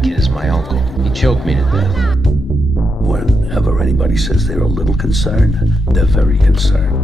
that kid is my uncle. He choked me to death. Whenever anybody says they're a little concerned, they're very concerned.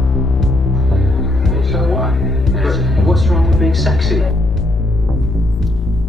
So what? What's wrong with being sexy?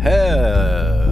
Hello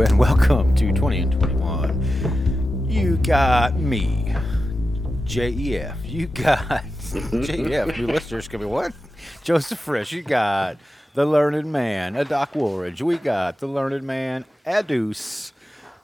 and welcome to 20 and 21. You got me, JEF. You got JEF. New listeners can be what? Joseph Frisch. You got the learned man, a Doc Woolridge. We got the learned man, Adus,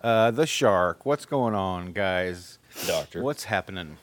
uh, the shark. What's going on, guys? Doctor. What's happening?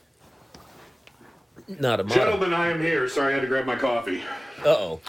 Not a model. Gentlemen, I am here. Sorry, I had to grab my coffee. Uh oh.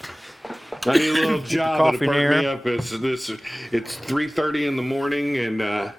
I need a little job to coffee perk near. me up. It's this. It's three thirty in the morning, and uh,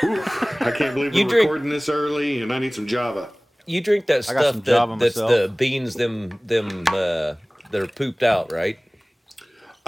whew, I can't believe You we're drink- recording this early, and I need some Java. You drink that I stuff that, that's myself. the beans them them uh that are pooped out, right?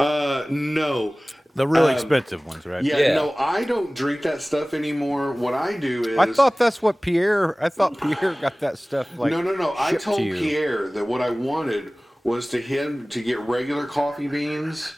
Uh, no. The really Um, expensive ones, right? Yeah, Yeah. no, I don't drink that stuff anymore. What I do is I thought that's what Pierre. I thought Pierre got that stuff like. no, no, no. I told to. Pierre that what I wanted was to him to get regular coffee beans,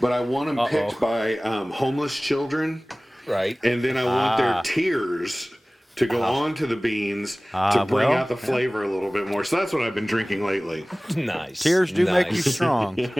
but I want them Uh-oh. picked by um, homeless children. Right. and then I want Ah. their tears to go onto the beans Ah, to bring well, out the flavor a little bit more. So that's what I've been drinking lately. nice. Tears do make you strong.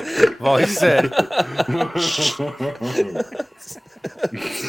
I've always said.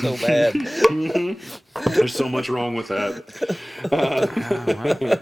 so bad. There's so much wrong with that.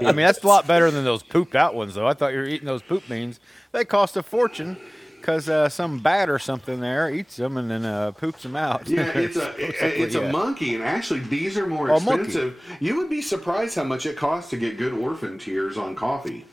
I mean, that's a lot better than those pooped out ones, though. I thought you were eating those poop beans. They cost a fortune because uh, some bat or something there eats them and then uh, poops them out. Yeah, it's a it's Yeah. a monkey, and actually these are more Oh, monkey. expensive. You would be surprised how much it costs to get good orphan tears on coffee.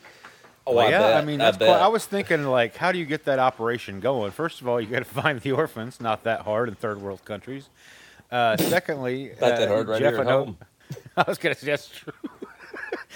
Oh, Well, I yeah, bet. I mean, I bet. quite, I was thinking, like, how do you get that operation going? First of all, you got to find the orphans. Not that hard in third world countries. Uh, secondly, Not uh, that hard right Jeff, here I at know- home. I was gonna suggest true.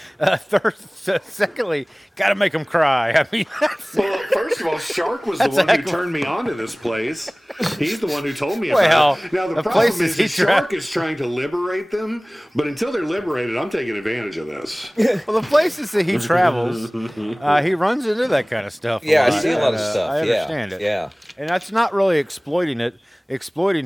Uh, third, se- secondly, got to make them cry. I mean, that's, Well, first of all, Shark was the That's one who turned me on to this place. He's the one who told me Well, about it. Now the, the problem places is, he the Shark is trying to liberate them, but until they're liberated, I'm taking advantage of this. well, the places that he travels, uh, he runs into that kind of stuff. Yeah, I see a lot of and, uh, stuff. I yeah. understand it. Yeah. and that's not really exploiting it, exploiting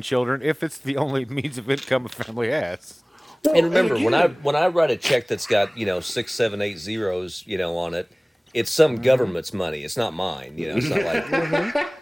children if it's the only means of income a family has. And remember, when I when I write a check that's got you know six, seven, eight zeros, you know, on it, it's some Mm-hmm. government's money. It's not mine. You know, it's not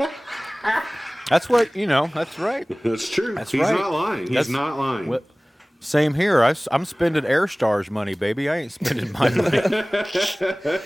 like That's what you know. That's right. That's true. That's He's right. not lying. He's That's- not lying. Well, Same here. I, am spending Airstars money, baby. I ain't spending my money.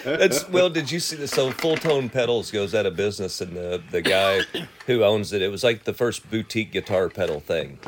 That's well. Did you see this? So Fulltone Pedals goes out of business, and the the guy who owns it, it was like the first boutique guitar pedal thing.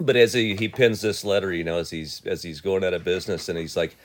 But as he he pins this letter, you know, as he's as he's going out of business, and he's like,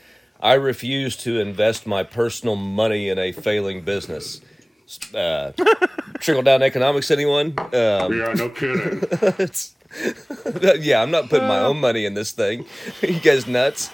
"I refuse to invest my personal money in a failing business." Uh, trickle down economics, anyone? Um, yeah, no kidding. it's, yeah, I'm not putting my own money in this thing. you guys nuts?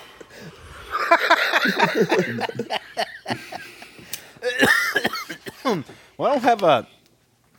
well, I don't have a.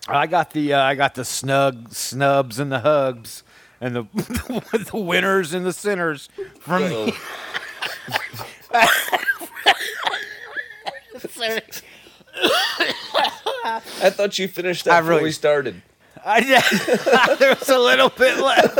I got the uh, I got the snug snubs and the hugs and the the winners and the sinners from Uh-oh. I thought you finished that I before really- we started. I there was a little bit left.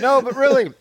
no, but really,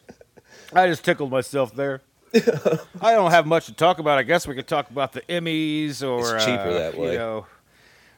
I just tickled myself there. I don't have much to talk about. I guess we could talk about the Emmys or It's cheaper uh, that way. You know,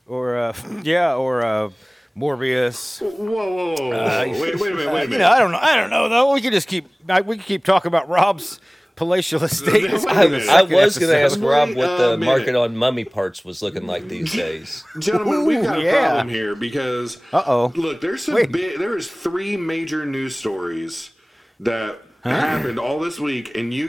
or uh, yeah, or uh, Morbius. Whoa, whoa, whoa! whoa. wait, wait a minute, wait a minute. You know, I don't know. I don't know though. We could just keep. I, we could keep talking about Rob's palatial estate. Wait a I. I was going to ask Rob what the minute. market on mummy parts was looking like these days. Gentlemen, we've got a problem here because Uh-oh. Look, there's some big. There is three major news stories that happened all this week, and you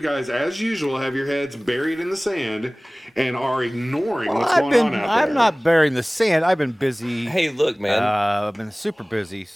guys, as usual, have your heads buried in the sand and are ignoring what's I've going been. on out I'm there. not burying the sand. I've been busy. Hey, look, man. Uh, I've been super busy.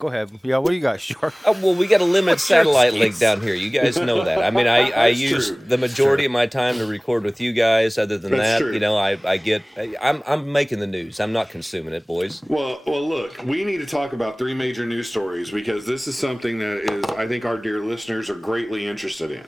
Go ahead. Yeah, what do you got, Shark? Oh, well, we got a limited What's satellite link down here. You guys know that. I mean, I, I use true. the majority of my time to record with you guys. Other than That's that, true. you know, I, I get I, I'm I'm making the news. I'm not consuming it, boys. Well, well, look, we need to talk about three major news stories because this is something that is, I think, our dear listeners are greatly interested in.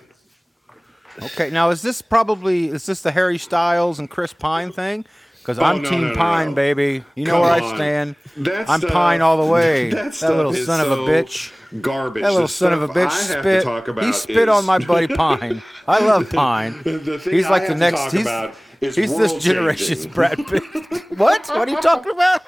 Okay, now is this probably is this the Harry Styles and Chris Pine thing? Because Oh, I'm no, Team no, no, Pine, baby. You know Come where I stand. That I'm stuff- Pine all the way. That, That, little son of a bitch. Garbage. That little The son of a bitch spit. To talk about he spit is- on my buddy Pine. I love Pine. He's like the next. He's, he's this world generation's. Brad Pitt. what? What are you talking about?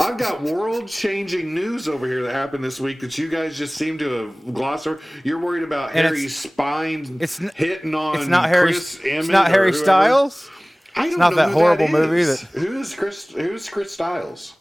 I've got world-changing news over here that happened this week that you guys just seem to have glossed over. You're worried about And Harry it's- spine it's hitting on It's not Harry. Chris It's Emmett not Harry. Styles. I don't not know that horrible is. movie that- Who is Chris? Who's Chris Styles?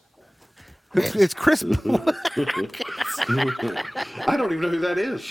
It's Chris. I don't even know who that is.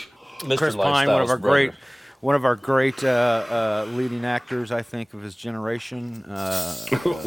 Mr. Chris Pine, one of our brother. great, one of our great uh, uh, leading actors, I think, of his generation. Uh,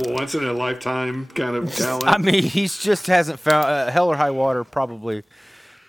Once in a lifetime kind of talent. I mean, he's just hasn't found uh, Hell or High Water, probably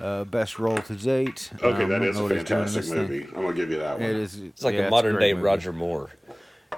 uh, best role to date. okay, Um, that I is don't a know what he's doing in fantastic this thing. movie. I'm gonna give you that one. It is. It's like yeah, a modern great day movie. Roger Moore.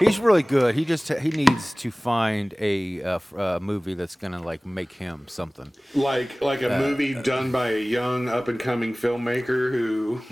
He's really good. He just he needs to find a uh, f- uh, movie that's gonna like make him something. Like like a movie done by a young up and coming filmmaker who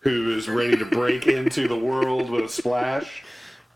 who is ready to break into the world with a splash.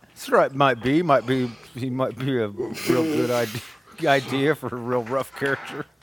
That's right. Might be. Might be. He might be a real good idea. Idea for a real rough character,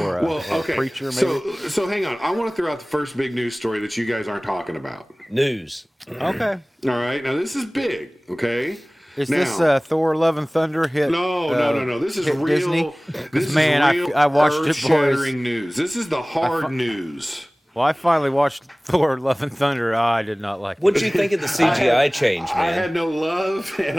or a, Well, or a okay. preacher maybe. So so hang on. I want to throw out the first big news story that you guys aren't talking about. News. okay. All right. Now this is big. Okay. Is now, this uh, Thor: Love and Thunder hit? No, uh, no, no, no. This is hit real. Disney? This man, I- real I watched it, boys. news. This is the hard news. Well, I finally watched Thor: Love and Thunder. Ah, I did not like it. What'd you think of the CGI change, man? I had no love, and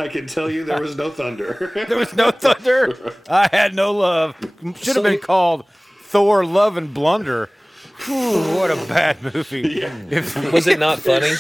I can tell you there was no thunder. There was no thunder. I had no love. Should So have been called Thor: Love and Blunder. Whew, what a bad movie. If- Was it not funny?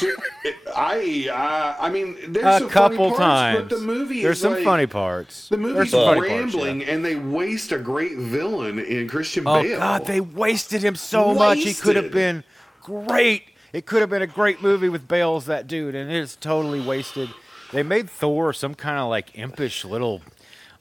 I, uh, I mean, there's a some couple funny parts, times. but the movie There's is some like, funny parts. The There's movie's some funny parts, rambling, yeah. and they waste a great villain in Christian Oh Bale. God, they wasted him so much. He could have been great. It could have been a great movie with Bale as that dude, and it's totally wasted. They made Thor some kind of like impish little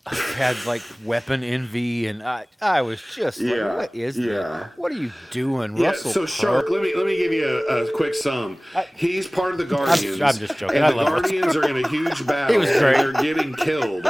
had like weapon envy, and I I was just Yeah, like, what is yeah. that? What are you doing, Yeah, Russell? so? Shark, let me let me give you a, a quick sum. He's part of the Guardians. I'm just joking. And I the Guardians are in a huge battle. was great. And they're getting killed.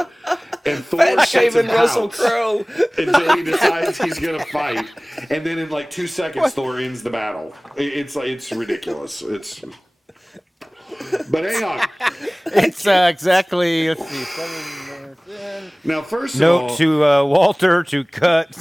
And Thor Fat and Russell Crowe. until he decides he's gonna fight, and then in like two seconds, Thor ends the battle. It's like it's ridiculous. It's. But hang on. It's uh, exactly. Let's see. seven, Now, first of all, Note to uh, Walter to cut.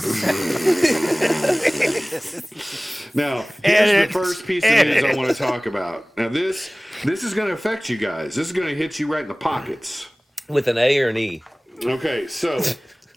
Now, here's Edit. the first piece of news I want to talk about. Now, this this is going to affect you guys. This is going to hit you right in the pockets. With an A or an E. Okay, so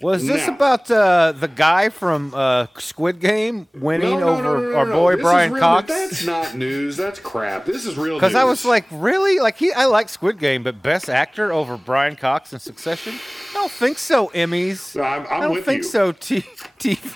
Was this Now- about uh, the guy from uh, Squid Game winning over our boy This Brian real- Cox? That's not news. That's crap. This is real. Because I was like, really? Like he, I like Squid Game, but Best Actor over Brian Cox in Succession? I don't think so. Emmys. I'm, I'm I don't with think you. so. T- TV.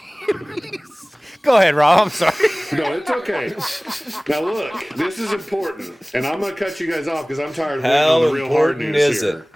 Go ahead, Rob. I'm sorry. No, it's okay. now look, this is important, and I'm going to cut you guys off because I'm tired of waiting How on the real hard important news is here.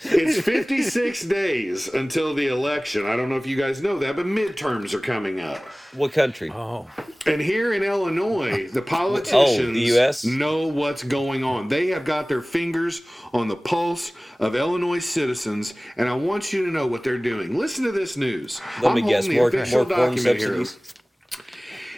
It's 56 days until the election. I don't know if you guys know that, but midterms are coming up. What country? Oh, And here in Illinois, the oh, politicians US? know what's going on. They have got their fingers on the pulse of Illinois citizens, and I want you to know what they're doing. Listen to this news. Let me I'm guess. holding More, the official more document here.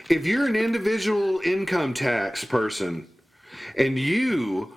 If you're an individual income tax person and you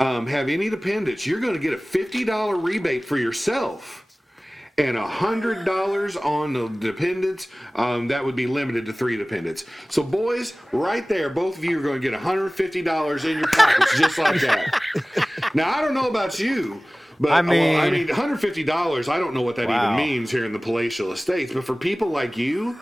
um, have any dependents, you're going to get a $50 rebate for yourself and $100 on the dependents. Um, that would be limited to three dependents. So, boys, right there, both of you are going to get $150 in your pockets just like that. Now, I don't know about you. But I I mean, I mean- mean, $150. I don't know what that Wow. even means here in the palatial estates. But for people like you,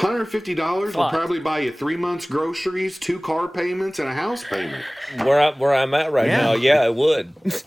$150 will probably buy you three months' groceries, two car payments, and a house payment. Where, I, where I'm at right Yeah. now, yeah, it would.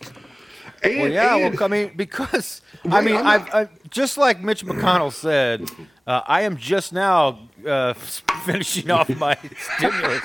And, well, yeah. and- Well, I mean, because I Wait, mean, I'm I've, I, just like Mitch McConnell said, uh, I am just now uh, finishing off my stimulus.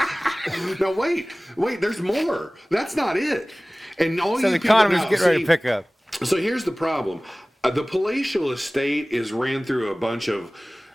now wait, wait. There's more. That's not it. And all So you the people- economy's now, getting ready see, to pick up. So here's the problem: uh, the palatial estate is ran through a bunch of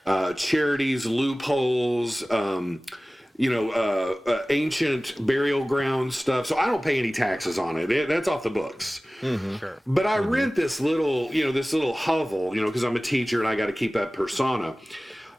uh, charities, loopholes. Um, you know, uh, uh, ancient burial ground stuff. So I don't pay any taxes on it. It- That's off the books. Sure. But I rent this little, you know, this little hovel, you know, because I'm a teacher and I got to keep that persona.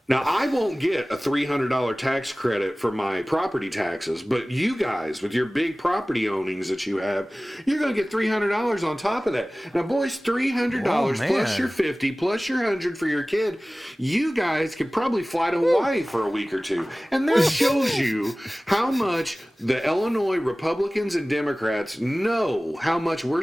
Now I won't get a three hundred dollar tax credit for my property taxes, but you guys with your big property ownings that you have, you're going to get three hundred dollars on top of that. Now, boys, three hundred dollars Whoa, plus your fifty plus your hundred for your kid. You guys could probably fly to Hawaii for a week or two, and that shows you how much the Illinois Republicans and Democrats know how much we're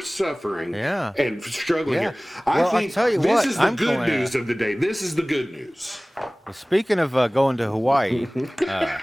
suffering Yeah. and struggling Yeah. here. I Well, I'll think tell you this what, is the I'm good news of the day. This is the good news. Well, speaking of uh, going to Hawaii, uh,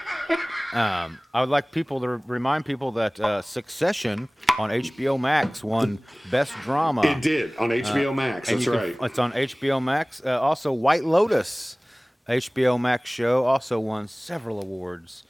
um, I would like people to remind people that uh, Succession on HBO Max won Best Drama. It did on HBO Max. Uh, and That's can- right. it's on HBO Max. Uh, also, White Lotus, HBO Max show, also won several awards,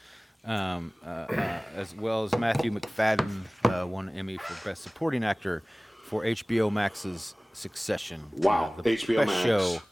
um, uh, as well as Matthew Macfadyen uh, won an Emmy for Best Supporting Actor for HBO Max's Succession. Wow, the HBO best Max. show.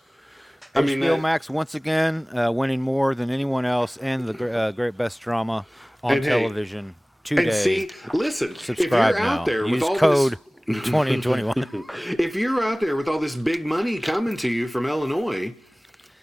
I mean, HBO that- Max once again uh, winning more than anyone else and the uh, great best drama on And hey, television today. And see, listen, if subscribe you're now. out there Use with all code this, 20 and 21. if you're out there with all this big money coming to you from Illinois,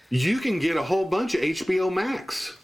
you can get a whole bunch of HBO Max.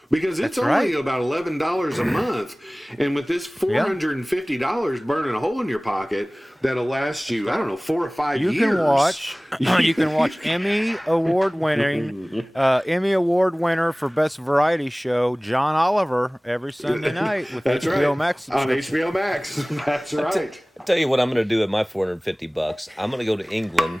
Because it's That's only right. about eleven dollars a month, and with this four hundred and fifty dollars burning a hole in your pocket, that'll last you I don't know four or five You years. can watch. you can watch Emmy award winning, uh, Emmy award winner for best variety show, John Oliver, every Sunday night with That's HBO right. Max. on. HBO Max. That's right. I tell you what I'm going to do at my 450 bucks. I'm going to go to England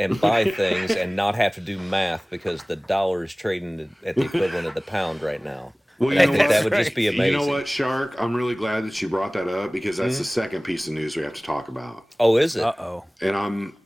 and buy things and not have to do math because the dollar is trading at the equivalent of the pound right now. Well, I you know think what? that would just be amazing. You know what, Shark? I'm really glad that you brought that up because that's Hmm? the second piece of news we have to talk about. Oh, is it? Uh oh. And I'm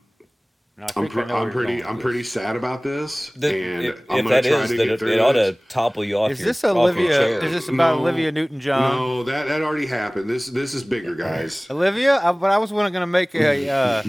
I I'm, think pre- I I'm pretty I'm with pretty sad about this, The- and if, I'm if gonna that try is, to then get it, through it ought to topple you off Is your this Olivia? Is this about No. Olivia Newton-John? No, that that already happened. This this is bigger, guys. Olivia, I, but I was going to make a uh,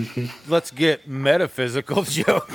let's get metaphysical joke.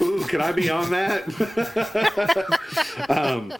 Ooh, can I be on that? um,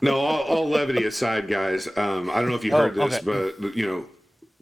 no, all, all levity aside, guys. Um, I don't know if you Oh, heard this, okay. but you know,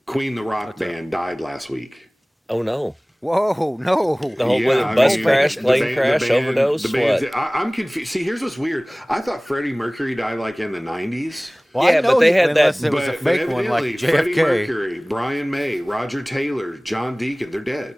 Queen the Rock Band died last week. Oh no! Whoa, no. The whole with I a bus mean, crash, the plane band- the crash, band- overdose. the band's- what? I, I'm confused. See, here's what's weird. I thought Freddie Mercury died like in the '90s. Well, Yeah, but they had that- unless it was but, a fake one like evidently, Freddie Mercury, Brian May, Roger Taylor, John Deacon, they're dead.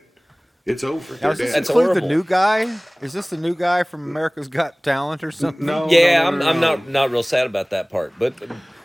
It's over. Now, They're does this. That's include the new guy? Is this the new guy from America's Got Talent or something? No, yeah, no, I'm, no, I'm no. not not real sad about that part, but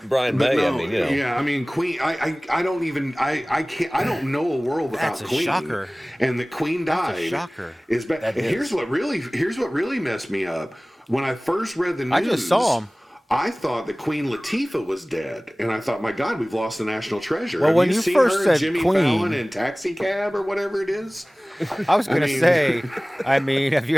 Brian But May. no, I mean, you know, yeah, I mean Queen. I, I, I don't even. I, I can't. I don't know a world without That's a Queen. shocker. And the Queen That's a died. shocker. Is bad. That And is. here's what really. Here's what really messed me up. When I first read the news, I just saw 'em. I thought that Queen Latifah was dead, and I thought, my God, we've lost the national treasure. Well, Have when you you seen first her, said Jimmy Queen- Fallon in Taxi Cab or whatever it is? I was going to mean- say, I mean, have you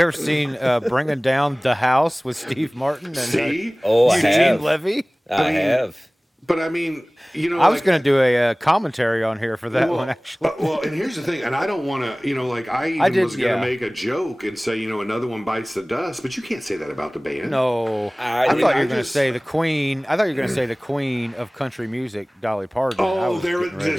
ever seen uh, Bringing Down the House with Steve Martin and uh, See? Oh, I Eugene have. Levy? I mean, have. But I mean, you know, I was like- going to do a uh, commentary on here for that well, one, actually. well, and here's the thing, and I don't want to, you know, like I even I did- was going to yeah. make a joke and say, you know, another one bites the dust, but you can't say that about the band. No, I- I, thought you were going to say the queen. I thought you were going to say the queen of country music, Dolly Parton. Oh, there getting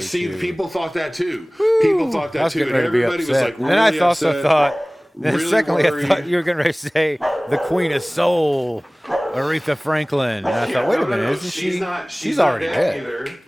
see, to- people thought that too. People thought that was too, getting and ready to be everybody was upset. like, really then I also upset. thought. Then really secondly, I thought you were going to say the Queen of Soul, Aretha Franklin. And I thought, wait No, a minute, no, isn't she's she? Not, she's, she's, not already dead. Either.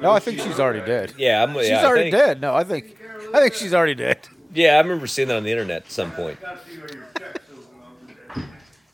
No, I think she's already dead. Yeah, I'm. She's I already think, dead. No, I think I think she's already dead. Yeah, I remember seeing that on the internet at some point.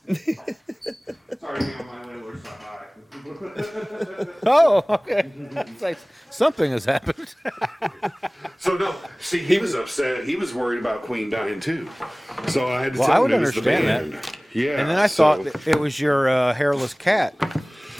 Sorry, me on my landlord's not high. Oh, okay. It's like something has happened. So no, see, he was upset. He was worried about Queen dying too. So I had to Well, tell I him would it was the understand that. band. Yeah, And then I so, thought that it was your uh, hairless cat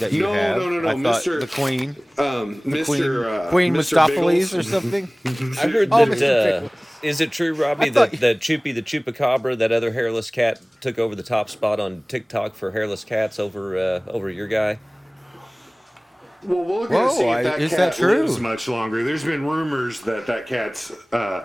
that you had. No, have. no, no, no, I Mr. the Queen, um, Queen, Mr. Uh, Queen Mr. Mistopheles Biggles- or something. I heard Oh, that. Mr. Uh, is it true, Robbie, that, you- that Choopy the Chupacabra, that other hairless cat, took over the top spot on TikTok for hairless cats over uh, over your guy? Well, we'll going Whoa, to see I- if that is cat that true? lives much longer. There's been rumors that that cat's uh,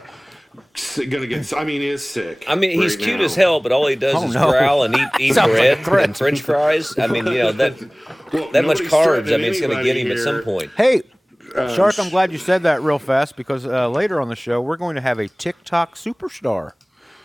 gonna get. I mean, is sick. I mean, he's right cute now. as hell, but all he does Oh, is no. growl and eat, eat Sounds like a bread threat. and French fries. I mean, you know that Well, that much nobody's carbs. I threatening mean, it's going to get him anybody at some here. point. Hey, Um, Shark, I'm glad you said that real fast because uh, later on the show we're going to have a TikTok superstar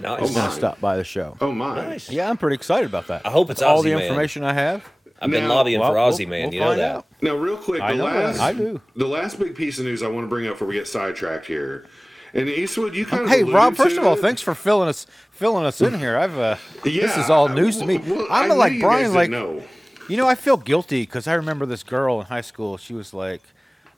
Nice. who's going to stop by the show. Oh my! Nice. Yeah, I'm pretty excited about that. I hope it's With all Ozzy the Man. information I have. I've been Now- lobbying Well, for we'll- Man. we'll you know that. out. Now, real quick, the I know that. last I do. the last big piece of news I want to bring up before we get sidetracked here. And Eastwood, you kind of Hey, Rob. First of all, it. thanks for filling us filling us in here. I've uh, this is all news to me. well, I I'm knew like you Brian, guys like didn't know. you know, I feel guilty because I remember this girl in high school. She was like,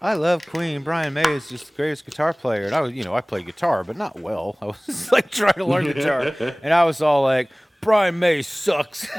"I love Queen. Brian May is just the greatest guitar player." And I was, you know, I played guitar, but not well. I was like trying to learn guitar, and I was all like, "Brian May sucks."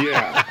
Yeah,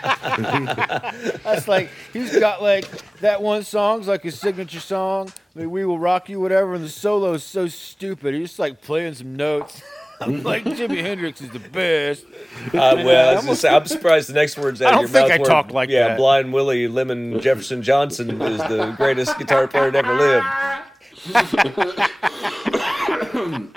That's like he's got like that one song's like his signature song, like "We Will Rock You," whatever, and the solo is so stupid. He's just like playing some notes. I'm like Jimi Hendrix is the best. Uh, well, I was gonna say, I'm surprised the next words out of your mouth. I of don't your think mouth I were, talk like yeah, that. Blind Willie Lemon Jefferson Johnson is the greatest guitar player to ever live.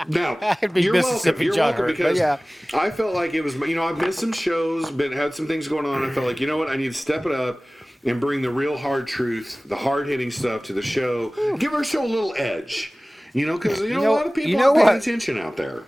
Now you're Mississippi welcome. You're John welcome Hurt, because yeah. I felt like it was. You know, I've missed some shows, been had some things going on. I felt like you know what, I need to step it up and bring the real hard truth, the hard hitting stuff to the show. Hmm. Give our show a little edge. You know, because you, know, know- a lot of people you know aren't paying what? attention out there.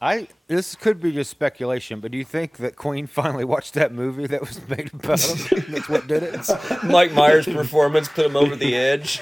I this could be just speculation, but do you think that Queen finally watched that movie that was made about him? That's what did it. Mike Myers' performance put him over the edge.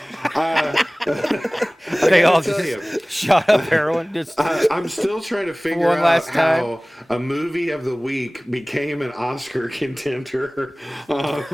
They all just you. shot up heroin. Just I, I'm still trying to figure One out last how a movie of the week became an Oscar contender. Um,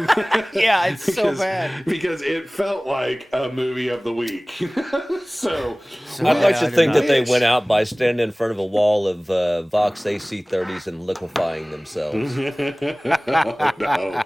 yeah, it's so because, bad. because it felt like a movie of the week. so I'd like Yeah, to think that they went out by standing in front of a wall of uh, Vox AC30s and liquefying themselves. no.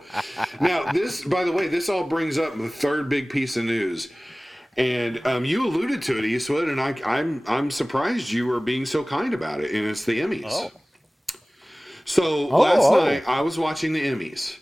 Now, this, by the way, this all brings up the third big piece of news. And um, you alluded to it, Eastwood, and I, I'm I'm surprised you were being so kind about it. And it's the Emmys. Oh. So Oh, last oh. night I was watching the Emmys,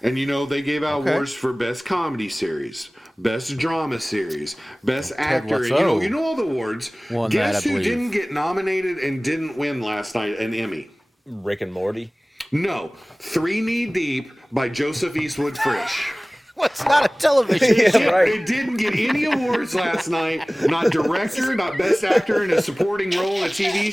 and you know they gave out Okay. awards for best comedy series, best drama series, best actor. And you know you know all the awards. Won Guess that, who believe. didn't get nominated and didn't win last night an Emmy? Rick and Morty. No, Three Knee Deep by Joseph Eastwood Frisch. What's not a television? Yeah, right. It didn't get any awards last night. Not director, not best actor in a supporting role in a TV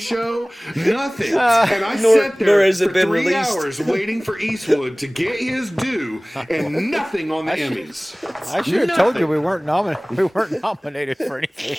show. Nothing. and I Nor- sat there nor it for been three released. hours waiting for Eastwood to get his due, and nothing on the Emmys. I should have told you we weren't nominated. We weren't nominated for anything.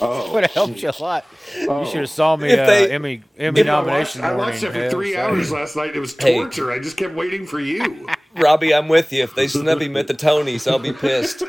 Oh. Would have helped you a lot. You should have saw me If uh, they- Emmy Emmy I watched, I watched it for three hours last night. It was Hey. torture. I just kept waiting for you. Robbie, I'm with you. If they snub him at the Tonys, I'll be pissed.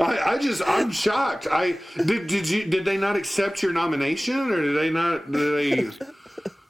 I, I just I'm shocked. I did did you did they not accept your nomination or did they not did they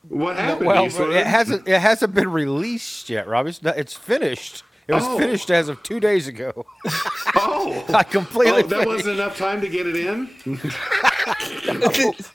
what happened? Well, it hasn't it hasn't been released yet, Robbie. It's, not- it's finished. It was Oh. finished as of two days ago. Oh. oh, I completely. oh that finished. wasn't enough time to get it in.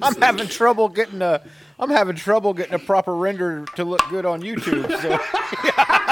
I'm having trouble getting a. I'm having trouble getting a proper render to look good on YouTube. So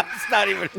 it's not even.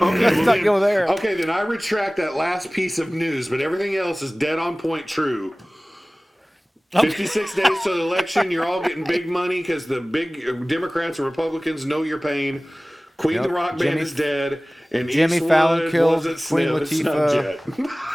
Okay, Let's well not then- go there. Okay, then I retract that last piece of news, but everything else is dead on point true. 56 days to the election, you're all getting big money because the big Democrats and Republicans know you're paying. Queen Yep, the Rock Band Jimmy- is dead, and Jimmy Eastwood Fallon killed wasn't Queen snubbed- Latifah.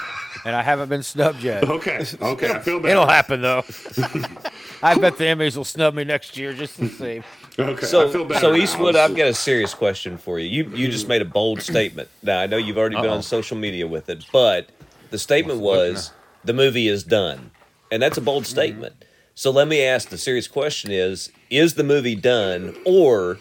And I haven't been snubbed yet. Okay, okay, I feel better. It'll happen though. I bet the Emmys will snub me next year just the same. Okay, I So, feel better. so now. Eastwood, I've got a serious question for you. You you just made a bold statement. Now I know you've already been Uh-oh. on social media with it, but the statement was the movie is done, and that's a bold Mm-hmm. statement. So let me ask the serious question: Is is the movie done, or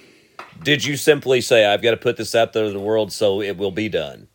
did you simply say I've got to put this out there to the world so it will be done?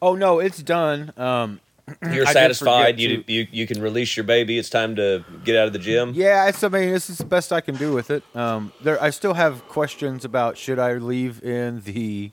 Oh no, it's done. Um, You're satisfied. You, to- you you can release your baby. It's time to get out of the gym. yeah, it's. I mean, this is the best I can do with it. Um, there, I still have questions about should I leave in the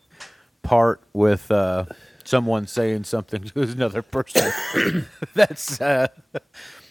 part with uh, someone saying something to another person. That's uh,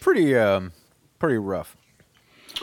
pretty um, pretty rough.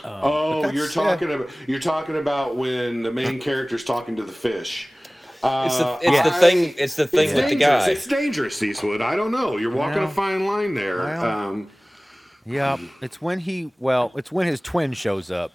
Oh, you're that's- yeah. talking about you're talking about when the main character's talking to the fish. It's the it's the thing. It's the thing It's with the dangerous. guy. It's dangerous, Eastwood. I don't know. You're walking Well, a fine line there. well. Um, Yeah, it's when he well, it's when his twin shows up.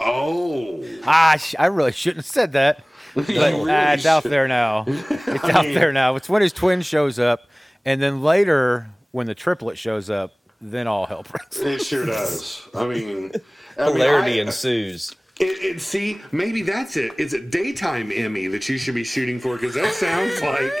oh, Ah, sh- I really shouldn't have said that. But really ah, it's out there now. It's out there now. It's when his twin shows up, and then later when the triplet shows up, then all hell breaks. it sure does. I mean, I mean, Hilarity I- ensues. It, it, see, maybe that's it. It's a daytime Emmy that you should be shooting for because that sounds like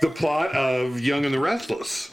the plot of Young and the Restless.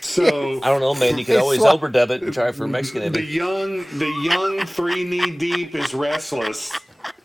So I don't know, man. You can It's always like- overdub it and try for a Mexican Emmy. the young, the young three knee deep is restless.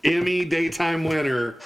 Emmy daytime winner,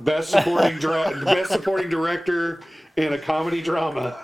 best supporting dir- best supporting director in a comedy drama.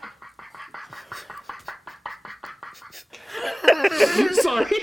Sorry.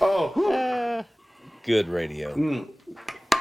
oh, Good radio. Mm.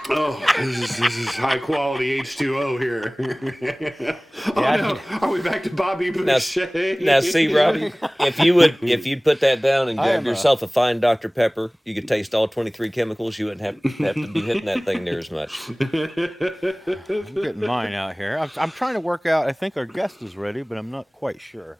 oh, this is, this is high quality H2O here. oh Yeah, I no, need- are we back to Bobby Now, Boucher? now, see, Robbie, if you would, if you'd put that down and grab am a- yourself a fine Dr Pepper, you could taste all twenty three chemicals. You wouldn't have have to be hitting that thing near as much. I'm getting mine out here. I'm, I'm trying to work out. I think our guest is ready, but I'm not quite sure.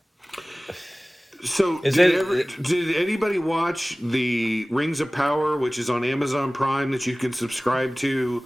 So, Is did, it- ever, did anybody watch the Rings of Power, which is on Amazon Prime that you can subscribe to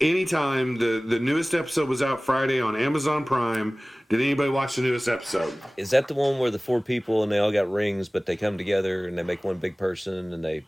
anytime? The the newest episode was out Friday on Amazon Prime. Did anybody watch the newest episode? Is that the one where the four people and they all got rings, but they come together and they make one big person and they?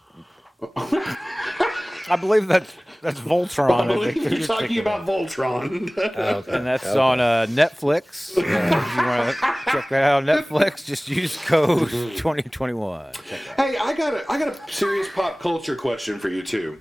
I believe that's that's Voltron. I I think you're you're talking thinking about. Voltron. Oh, okay. and that's on uh, Netflix. Uh, if you want to check that out on Netflix, just use code 2021. Check it out. Hey, I got a I got a serious pop culture question for you too.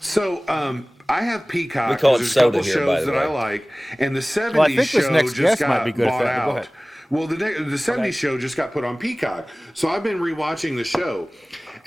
So, um, I have Peacock. Mm-hmm. We call it a couple soda here, by shows the that I way. like, and the '70s Well, I think show this next just guest got might be good bought out. go ahead. Well, the ne- the '70s Okay. show just got put on Peacock, so I've been rewatching the show.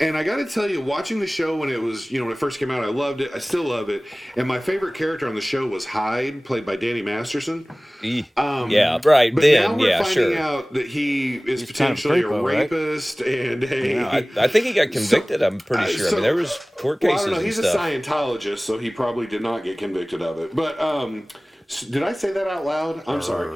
And I got to tell you, watching the show when it was, you know, when it first came out, I loved it. I still love it. And my favorite character on the show was Hyde, played by Danny Masterson. E- yeah, right. Um, But then, now we're yeah, finding sure. out that he is He's kind of potentially creepo, a right? rapist and a. I, I think he got convicted. I'm pretty uh, sure. I mean, there was court well, I cases don't know. and He's stuff. a Scientologist, so he probably did not get convicted of it. But um, s- did I say that out loud? I'm sorry.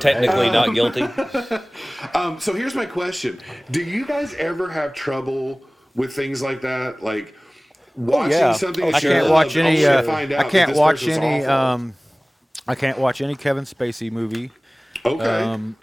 Technically not guilty. Um, so here's my question: Do you guys ever have trouble with things like that, like watching Oh, yeah. something? I can't watch any. to Uh, find out I can't watch any. Um, I can't watch any Kevin Spacey movie. okay. Um,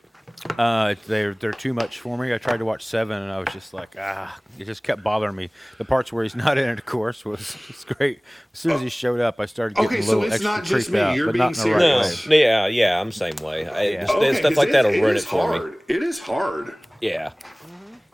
uh, they're they're too much for me. I tried to watch Seven, and I was just like, ah, it just kept bothering me. The parts where he's not in it, of course, was it's great. As soon as he showed up, I started getting Okay, a so little it's extra not just me. out, You're but being not right serious. No, way. yeah, yeah, I'm same way. I, Yeah. stuff Okay, stuff 'cause like that'll ruin it for me. It is hard. Yeah,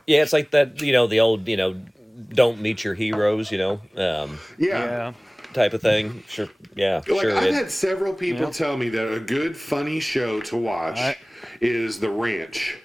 yeah, it's like that. You know, the old, you know, don't meet your heroes. You know, um, Yeah. Yeah. type of thing. Sure, yeah, Like sure. I've it- had several people Yep. tell me that a good funny show to watch I- is The Ranch,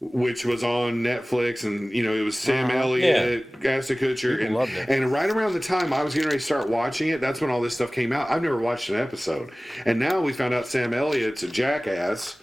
which was on Netflix, and you know it was Sam Uh-huh. Elliott, Ashton Kutcher, People and, loved it. and right around the time I was getting ready to start watching it, that's when all this stuff came out. I've never watched an episode, and now we found out Sam Elliott's a jackass.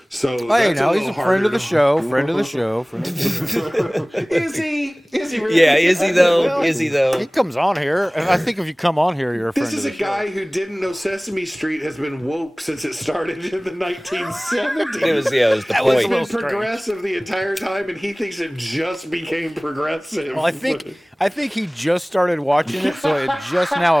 So Hey, that's now he's a friend of the show. Friend of the show. Friend of the is he? Is he really? yeah, is he though? Is he though? He comes on here, and I think if you come on here, you're a friend This is a the show. guy who didn't know Sesame Street has been woke since it started in the 1970s. It was yeah, it was the That was a It's point. little been strange. progressive the entire time, and he thinks it just became progressive. Well, I think I think he just started watching it, so it just now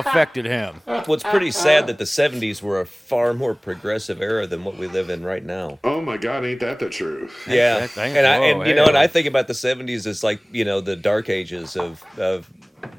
affected him. What's pretty sad that the '70s were a far more progressive era than what we live in right now. Oh my God, ain't that the truth? Yeah, and I and you know, and. I think about the '70s as like you know the dark ages of of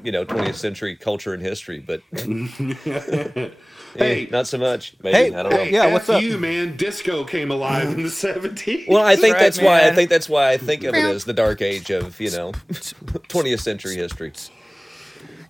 you know 20th century culture and history, but eh. Hey. hey, not so much. Maybe Hey, I don't know. Hey, Yeah, F what's up? you, man. Disco came alive in the 70s. Well, I think right, that's why I think that's why I think of it as the dark age of you know 20th century history.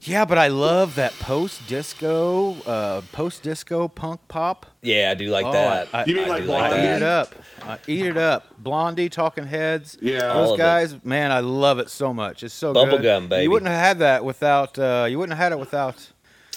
Yeah, but I love that post disco, uh, post disco punk pop. Yeah, I do like Oh, that. I- You mean I like like I eat it up. I eat it up. Blondie, Talking Heads. Yeah. All those of it. guys, man, I love it so much. It's so good. Bubblegum, baby. You wouldn't have had that without. Uh, you wouldn't have had it without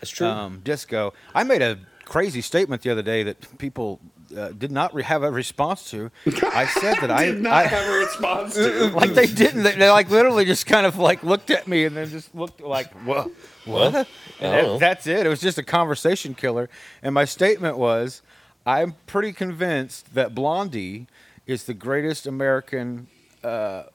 That's true. um, disco. I made a crazy statement the other day that people uh, did not re- have a response to. I said that I, Did not I have a response to. like they didn't. They, they like literally just kind of like looked at me and then just looked like what what. Well, And I don't know. that- that's it. It was just a conversation killer. And my statement was, I'm pretty convinced that Blondie is the greatest American uh,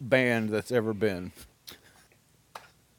band that's ever been.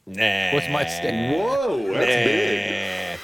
Nah. What's my statement? Whoa, that's big.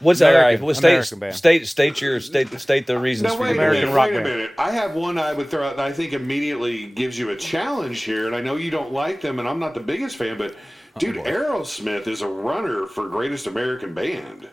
What's all right? American- Well, state, American state, state your state, state the reasons No, for wait, your wait, American belief. rock wait a minute. I have one I would throw out that I think immediately gives you a challenge here, and I know you don't like them, and I'm not the biggest fan, but oh, dude, Aerosmith is a runner for greatest American band.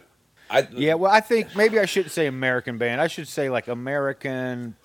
I, Yeah, well, I think maybe I shouldn't say American band. I should say like American.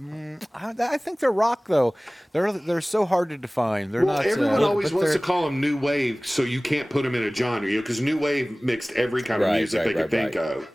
Mm, I, I think they're rock though. They're they're so hard to define. They're well, not. everyone uh, always wants to they're- call them new wave, so you can't put them in a genre, you know, because new wave mixed every kind of Right, music right, they could right, think of.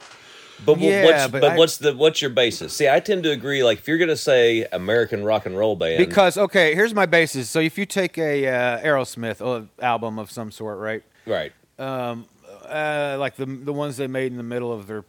But Yeah, what's but but, I- what's the what's your basis? See, I tend to agree. Like, if you're gonna say American rock and roll band, Because okay, here's my basis. So if you take a uh, Aerosmith uh, album of some sort, right? right, Uh, like the the ones they made in the middle of their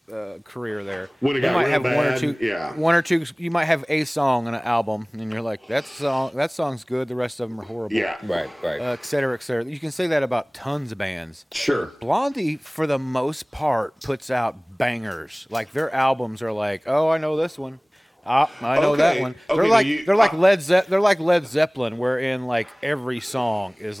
uh, career there. When it you got might real have one or two, yeah. one or two. You might have a song on an album, and you're like, that song, that song's good. The rest of them are horrible. Yeah, right, right. Uh, et cetera, et cetera. You can say that about tons of bands. sure. Blondie, for the most part, puts out bangers. Like their albums are like, oh, I know this one. Ah, I know that one. okay, they're like you- they're like uh, Led Ze- they're like Led Zeppelin, wherein like every song is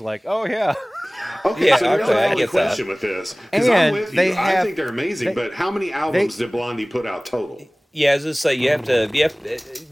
like, oh yeah, Okay, Yeah, so here's okay, I my only get that. question with this. Because I'm And with you. they I think they're amazing, they- but how many albums did Blondie put out total? yeah, as I say, you have to. You have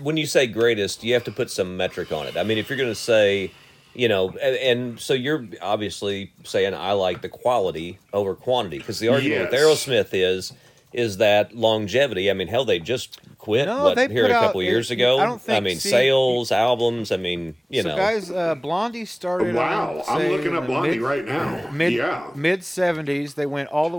when you say greatest, you have to put some metric on it. I mean, if you're gonna say, you know, and, and so you're obviously saying I like the quality over quantity because the argument with Yes. Aerosmith is is that longevity. I mean, hell, they just quit No, what they here put a out- couple years it- ago. I don't think- mean, see- sales, albums. I mean, you so know, guys, uh, Blondie started. Wow, I'm looking at Blondie mid, right now. Mid yeah. mid seventies. They went all the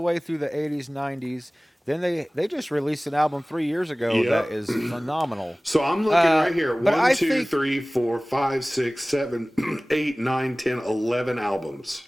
way through the eighties, nineties. Then they they just released an album three years ago Yep. that is phenomenal. So I'm looking Uh, right here. but One, two, think- three, four, five, six, seven, eight, nine, ten, eleven albums.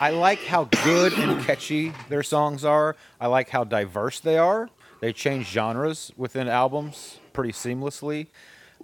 I like how good and catchy their songs are. I like how diverse they are. They change genres within albums pretty seamlessly.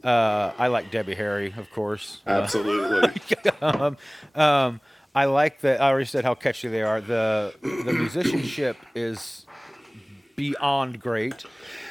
Uh, I like Debbie Harry, of course. Uh, Absolutely. um, I like that. I already said how catchy they are. the The musicianship is beyond great.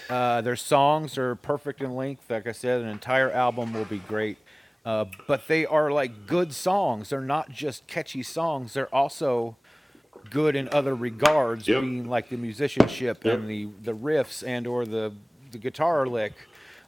Uh, their songs are perfect in length. Like I said, an entire album will be great. Uh, but they are like good songs. They're not just catchy songs. They're also good in other regards, Yep. being like the musicianship Yep. and the the riffs and or the the guitar lick.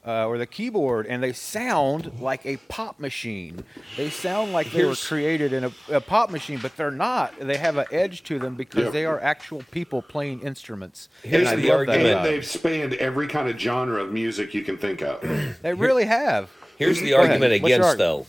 Uh, or the keyboard, and they sound like a pop machine. They sound like they were created in a, a pop machine, but they're not. They have an edge to them because Yep. they are actual people playing instruments. Here's And the argument. about and them. they've spanned every kind of genre of music you can think of. They really have. Here's the argument against, though.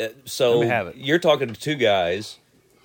Uh, so Let me have it. you're talking to two guys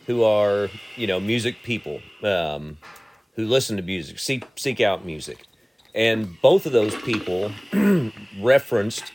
who are, you know, music people um, who listen to music, seek seek out music, and both of those people referenced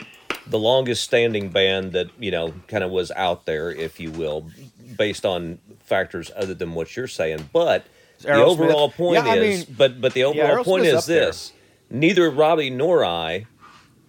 the longest standing band that you know kind of was out there, if you will, based on factors other than what you're saying. But the overall point Yeah, I is, mean- but but the overall point is up there. this: neither Robbie nor I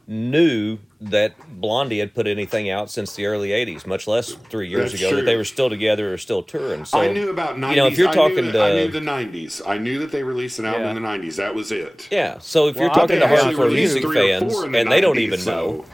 knew that Blondie had put anything out since the early '80s, much less three years That's ago true. that they were still together or still touring. So I knew about 90s. You know, if you're I talking knew, to I knew the 90s. I knew that they released an album Yeah. in the 90s. That was it. yeah, so if Well, you're talking to they actually hardcore music fans the and they don't even so- know,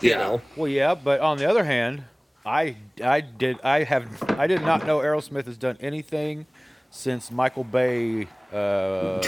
you Yeah. know, Well, yeah, but on the other hand, I I did I have I did not know Aerosmith has done anything since Michael Bay uh,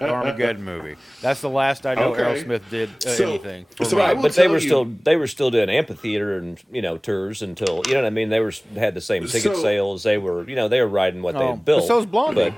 Armageddon movie. That's the last I know Okay. Aerosmith did uh, So- anything. so right? But they were you- still they were still doing amphitheater and you know tours until you know what I mean. They were had the same ticket So- sales. They were you know they were riding what they Oh, had built. but so's Blondie. But,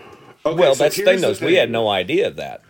Okay, well, so that's the thing. the Knows we had no idea of that.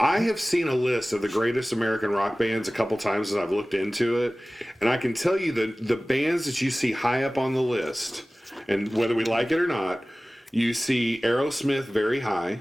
I have seen a list of the greatest American rock bands a couple times as I've looked into it, and I can tell you that the bands that you see high up on the list, and whether we like it or not, you see Aerosmith very high,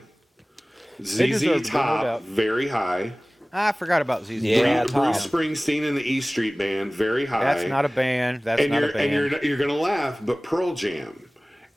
deserve ZZ to be, no Top very high, I forgot about ZZ. Yeah, Top. Tom. Bruce Springsteen and the E Street Band very high. That's not a band. That's and not you're a band. and you're you're gonna laugh, but Pearl Jam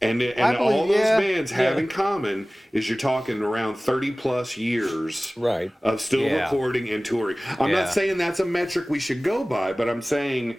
And, and I all those yeah, bands have yeah. in common is you're talking around 30 plus years Right. of still Yeah. recording and touring. I'm Yeah. not saying that's a metric we should go by, but I'm saying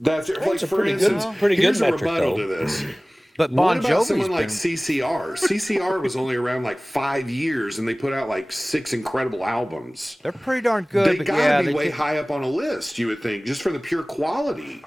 that's like a for pretty good- instance, pretty good here's a metric, rebuttal though. to this. But what Bon about Jovi's someone been, like CCR? CCR was only around like five years, and they put out like six incredible albums. they're pretty darn good. They but gotta yeah, be they way get- high up on a list, you would think, just for the pure quality.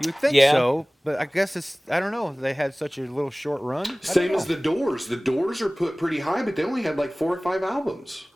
You would think Yeah. so, but I guess it's I don't know. They had such a little short run. Same as the Doors. The Doors are put pretty high, but they only had like four or five albums.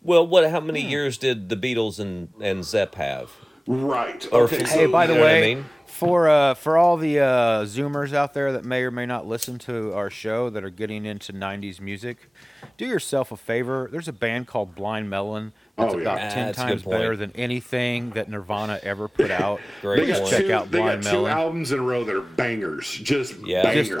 Well, what? How many Hmm. years did the Beatles and and Zepp have? Right. Or okay. so Hey, by the you know what I way, mean? For uh, for all the uh, Zoomers out there that may or may not listen to our show that are getting into '90s music, do yourself a favor. There's a band called Blind Melon that's Oh, yeah. about Ah, ten that's times better than anything that Nirvana ever put out. Great they got point. check two, out they Blind got two Melon. albums in a row that are bangers. Just Yeah. bangers. Just,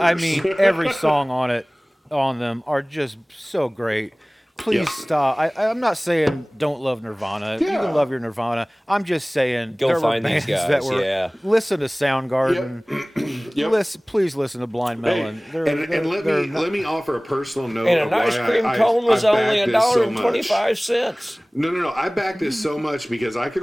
I mean, every song on it, on them, are just so great. Please Yeah. stop. I, I'm not saying don't love Nirvana. You can love your Nirvana. I'm just saying Go there find were these bands that guys, were yeah. listen to Soundgarden. Yep. Listen, please listen to Blind Hey, Melon. They're- and, they're- and let me not- let me offer a personal note. And an ice cream I, I- cone was I only back a dollar and twenty five cents. No, no, no. I back this so much because I can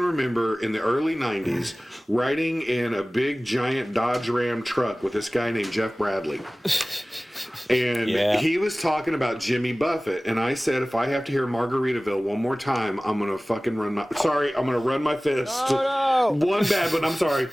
remember in the early '90s riding in a big giant Dodge Ram truck with this guy named Jeff Bradley. And Yeah. he was talking about Jimmy Buffett, and I said, if I have to hear Margaritaville one more time, I'm gonna fucking run my. Sorry, I'm gonna run my fist. Oh, no. One bad one. I'm sorry.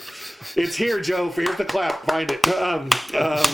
It's here, Joe. Here's the clap. Find it. Um, um,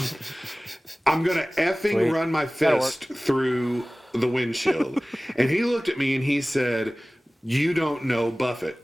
I'm gonna effing Sweet. run my fist through the windshield. and he looked at me and he said, "You don't know Buffett."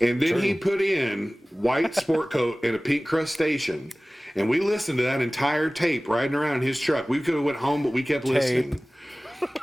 And then he put in white sport coat and a pink crustacean. And we listened to that entire tape riding around in his truck. We could have went home, but we kept listening.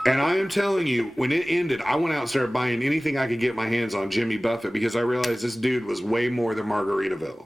And I am telling you, when it ended, I went out and started buying anything I could get my hands on Jimmy Buffett because I realized this dude was way more than Margaritaville.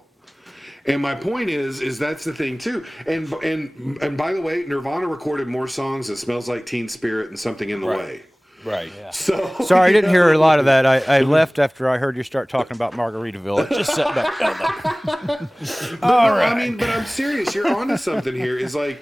And my point is, is that's the thing too. And and and by the way, Nirvana recorded more songs that smells like Teen Spirit and Something in the Right. Way. Right. So Sorry, I didn't hear a lot of that. I, I left after I heard you start talking about Margaritaville. I just sat back. But no, I mean, but I'm serious. You're onto something here. Is like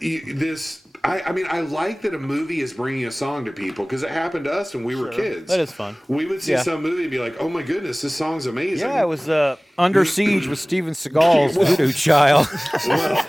you, this. I, I mean, I like that a movie is bringing a song to people because it happened to us when we were kids. That is fun. We would see Yeah. some movie and be like, "Oh my goodness, this song's amazing." Yeah, it was uh, Under Siege with Steven Seagal's Voodoo Child. Well,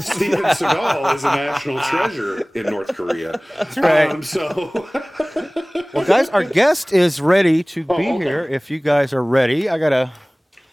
Steven Seagal is a national treasure in North Korea. That's right. Um, so, Well, guys, our guest is ready to be Oh, okay. here. If you guys are ready, I gotta.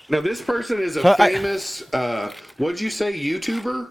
now this person is a So I- famous. uh, what'd you say? YouTuber?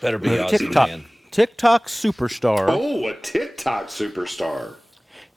Better be Aussie TikTok, man. TikTok superstar. Oh, a TikTok superstar.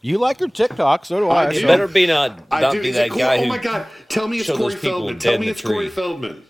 You like your TikTok, so do I. I do. so- Better be not I not do. be Is that it Cor- guy oh who my God! Tell me it's show Corey Feldman. Tell me the it's Corey. Feldman.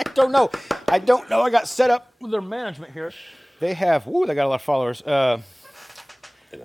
I don't know. I don't know. I got set up with their management here. They have. Ooh, they got a lot of followers. Uh,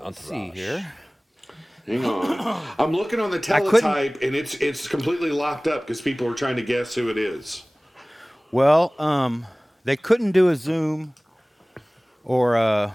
let's see here. Hang on. I'm looking on the teletype, and it's it's completely locked up because people are trying to guess who it is. Well, um, they couldn't do a Zoom or uh,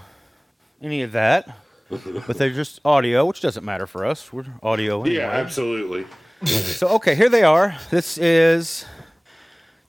any of that, but they're just audio, which doesn't matter for us. We're audio anyway. Yeah, absolutely. So okay, here they are. This is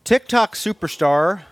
TikTok superstar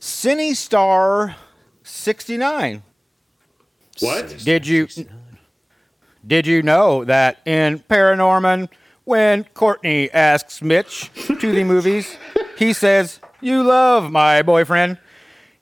CineStar 69. What? Did you Did you know that in Paranorman when Courtney asks Mitch to the movies, he says, "You love my boyfriend."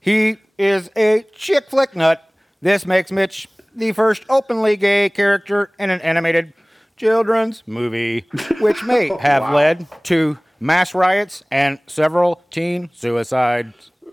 He is a chick flick nut. This makes Mitch the first openly gay character in an animated children's movie, which may oh, have led to mass riots and several teen suicides.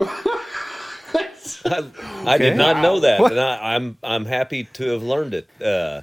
I, I did not know that, What? and I, I'm I'm happy to have learned it. Uh,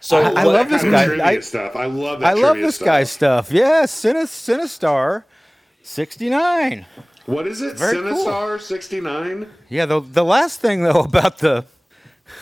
so I- I what- love this guy. I- stuff. I love. I love this stuff. guy's stuff. Yes, Cine, Cinestar 69. What is it? Very cool. Cinestar 69? Yeah, the the last thing though about the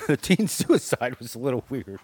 the teen suicide was a little weird.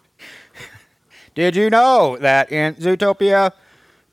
Did you know that in Zootopia,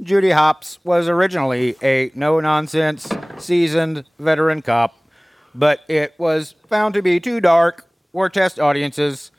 Judy Hopps was originally a no nonsense, seasoned veteran cop, but it was found to be too dark for test audiences,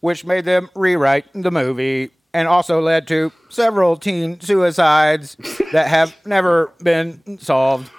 which made them rewrite the movie and also led to several teen suicides that have never been solved.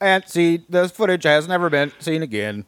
and see the footage has never been seen again.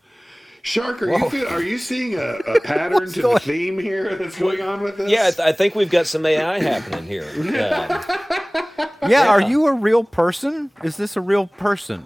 Shark, are you feel, are you seeing a, a pattern to the theme here that's going on with this? Yeah, I, think we've got some AI happening here. Uh, Yeah, are you a real person? Is this a real person?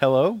Hello?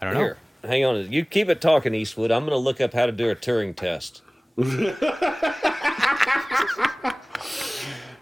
I don't know. hang on. You keep it talking, Eastwood. I'm going to look up how to do a Turing test.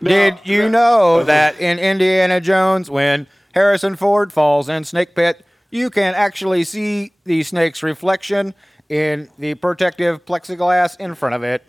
Did you know that in Indiana Jones, when Harrison Ford falls in Snake Pit, you can actually see the snake's reflection in the protective plexiglass in front of it?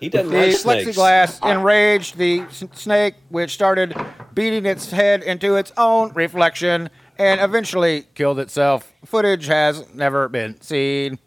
He doesn't The like snakes. plexiglass enraged the s- snake, which started beating its head into its own reflection and eventually killed itself. Footage has never been seen.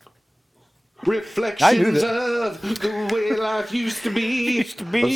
Reflections of the way life used to be. Used to be. Oh,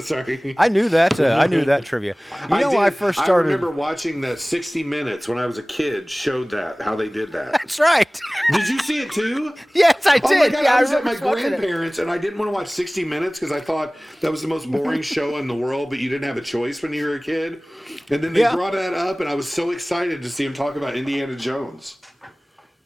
sorry, sorry. I knew that. Uh, I knew that trivia. You know, when I first I remember watching that 60 Minutes when I was a kid. Showed that how they did that. That's right. did you see it too? yes, I Oh did. my god! yeah, I was at my watching it. grandparents, and I didn't want to watch 60 Minutes because I thought that was the most boring show in the world. But you didn't have a choice when you were a kid. And then they Yeah. brought that up, and I was so excited to see him talk about Indiana Jones.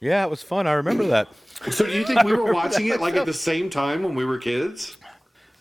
Yeah, it was fun. I remember that. So do you think we were watching it like at the same time when we were kids?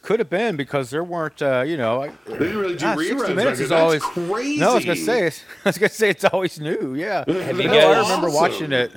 Could have been because there weren't, uh, you know, I- They didn't really do ah, reruns. 60 minutes is That's always crazy. No, I was gonna say, I was gonna say it's always new. Yeah, Have you guys- I remember Awesome. watching it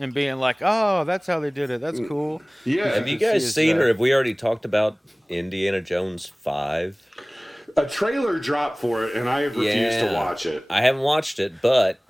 and being like, "Oh, that's how they did it. That's cool." Yeah. Have you guys is seen, that- or have we already talked about Indiana Jones 5? A trailer dropped for it, and I have refused to watch it. I haven't watched it, but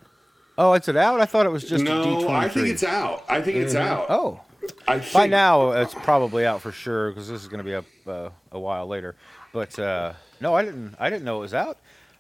Oh, is it out? I thought it was just a D no, I think it's out. I think it's out. Oh, I think, by now it's probably out for sure because this is gonna be up uh, a while later. But uh, no, I didn't. I didn't know it was out.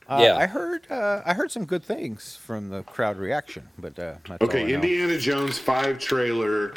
Uh, Yeah. I heard. Uh, I heard some good things from the crowd reaction, but uh, that's all I Okay, know. Indiana Jones 5 trailer.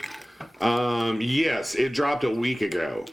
Um, yes, it dropped a week ago.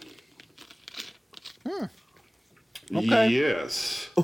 Okay. Yes.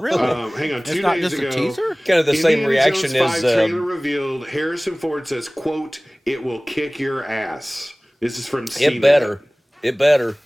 Really? Um, hang on, two it's not days just ago. a teaser. kind of the same reaction Jones 5 as trailer um, revealed. Harrison Ford says, "quote It will kick your ass." This is from it better. It better.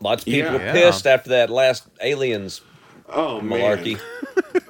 Lots of people Yeah. were Yeah. pissed after that last Aliens Oh man. malarkey.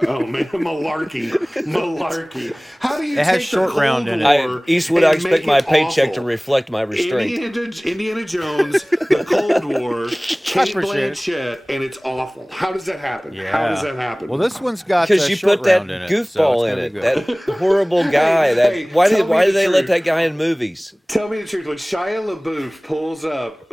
Oh man, malarkey, malarkey. How do you It has short the round in it. I, Eastwood, I expect my paycheck awful? to reflect my restraint. Indiana, Indiana Jones, the Cold War, Cate. Blanchett, and it's awful. How does that happen? Yeah. How does that happen? Well, this one's got Because you put that round in it, so in it, that horrible guy. that hey, why did why the did they let that guy in movies? Tell me the truth. When Shia LaBeouf pulls up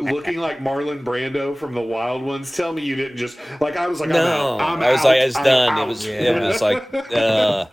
looking like Marlon Brando from The Wild Ones, tell me you didn't just like I was like No, I'm out. I'm I was out, like, it's I'm done. It out. was it was like, uh,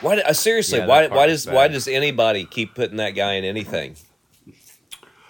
why? Uh, seriously, Yeah, why why does was why does anybody keep putting that guy in anything?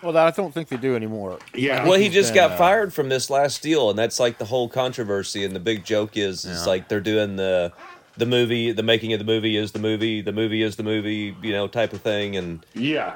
Well, I don't think they do anymore. Yeah. Well, he just got uh, fired from this last deal, and that's like the whole controversy. And the big joke is, is Yeah. like they're doing the the movie, the making of the movie is the movie, the movie is the movie, you know, type of thing. And Yeah.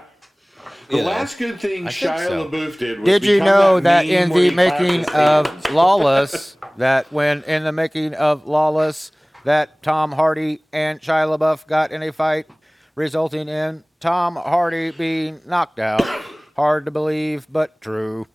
The You know. last good thing I Shia so. LaBeouf did was Did you know that meme in the making of. Lawless, that when in the making of Lawless, that Tom Hardy and Shia LaBeouf got in a fight, resulting in Tom Hardy being knocked out. Hard to believe, but true.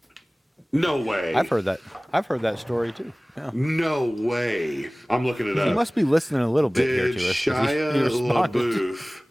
No way. I've heard that. I've heard that story too. Yeah. No way. I'm looking it He up. You must be listening a little bit here Did to us. 'cause he- he Shia. LaBeouf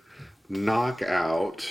knock out?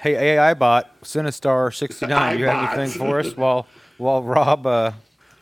Hey AI bot, Sinistar sixty nine. You have anything for us while while Rob uh,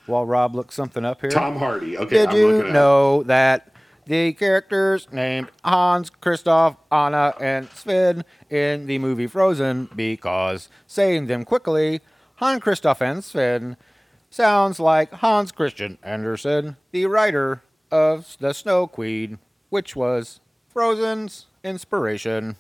while Rob looks something up here? Tom Hardy. Okay, Did I'm you looking know that the characters named Hans, Christoph, Anna, and Sven in the movie Frozen because saying them quickly, Hans, Christoph and Sven sounds like Hans Christian Andersen, the writer of The Snow Queen, which was Frozen's inspiration.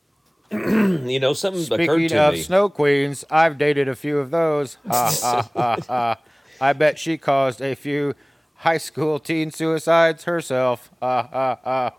you know, something occurred Speaking of me. snow queens, I've dated a few of those. Ha ha ha. I bet she caused a few high school teen suicides herself. Ha ha ha.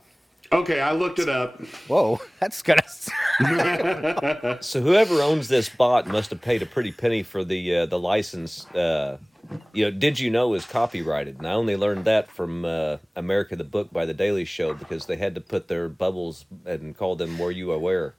Okay, I looked it up. Whoa, that's kind of. So whoever owns this bot must have paid a pretty penny for the uh, the license. Uh, you know, did you know is copyrighted? And I only learned that from uh, America the Book by the Daily Show because they had to put their bubbles and call them "Were you aware?"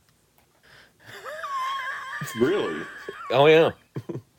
Really? Oh yeah.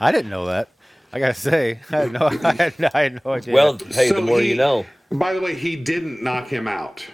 I didn't know that. I gotta say, I had no, I had, I had no idea. Well, hey, the more he- you know. By the way, he didn't knock him out.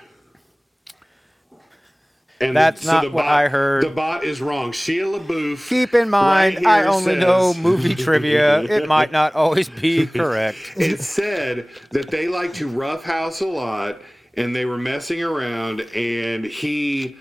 And That's not the what bot- I heard. The bot is wrong. Shia LaBeouf. keep in mind, right I only says- know movie trivia. It might not always be correct. It said that they like to roughhouse a lot, and they were messing around, and he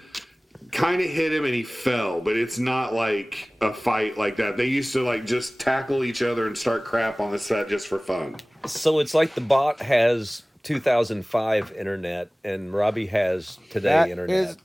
kind of hit him and he fell, but it's not like a fight like that. They used to like just tackle each other and start crap on the set just for fun. So it's like the bot has 2005 internet and Robbie has today That internet.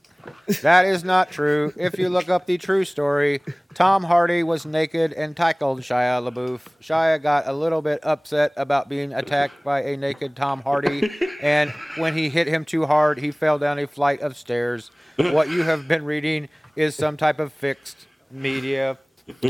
is that is not true. If you look up the true story, Tom Hardy was naked and tackled Shia LaBeouf. Shia got a little bit upset about being attacked by a naked Tom Hardy, and when he hit him too hard, he fell down a flight of stairs. What you have been reading is some type of fixed media.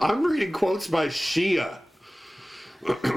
I'm reading quotes by Shia.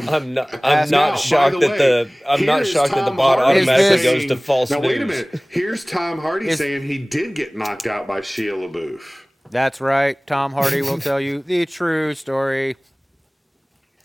I'm not. I'm As- not Now, shocked the that way, the. I'm not is shocked that the Tom bot Hardy automatically saying- goes to false Now news. wait a minute. Here's Tom Hardy Is- saying he did get knocked out by Shia LaBeouf. That's right. Tom Hardy will tell you the true story.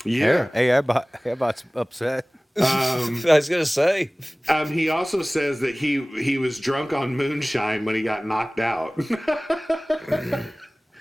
Yeah. Hey, everybody, everybody's upset. Um, I was gonna say. um, he also says that he he was drunk on moonshine when he got knocked out.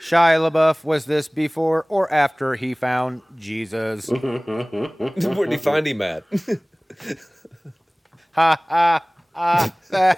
Shia LaBeouf was this before or after he found Jesus? Where'd he find him at? ha ha ha!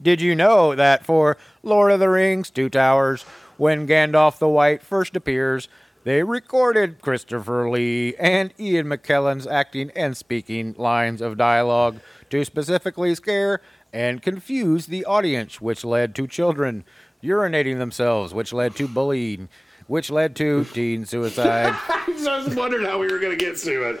Did you know that for Lord of the Rings, Two Towers, when Gandalf the White first appears, they recorded Christopher Lee and Ian McKellen's acting and speaking lines of dialogue to specifically scare and confuse the audience, which led to children urinating themselves, which led to bullying, which led to teen suicide. so I was wondering how we were going to get to it.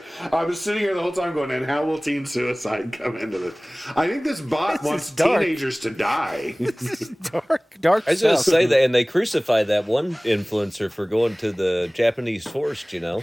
I was sitting here the whole time going, and how will teen suicide come into this? I think this bot wants teenagers to die. dark, dark I was gonna say that, and they crucified that one influencer for going to the Japanese forest. You know,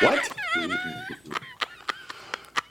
what?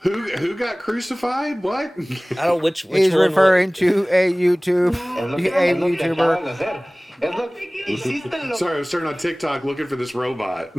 Who who got crucified? What? I don't know which. which He's one wa- referring to a YouTube, oh, a YouTuber. Sorry, I was turning on TikTok looking for this robot.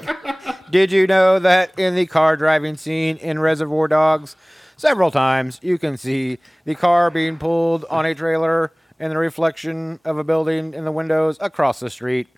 Did you know that in the car driving scene in Reservoir Dogs, several times you can see the car being pulled on a trailer and the reflection of a building in the windows across the street?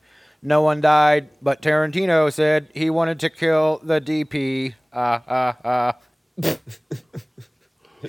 No one died, but Tarantino said he wanted to kill the DP. Ah, ah, ah.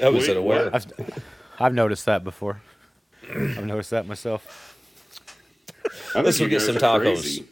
I wasn't Wait, aware. I've, I've noticed that before. I've noticed that myself. I Let's go you get some tacos.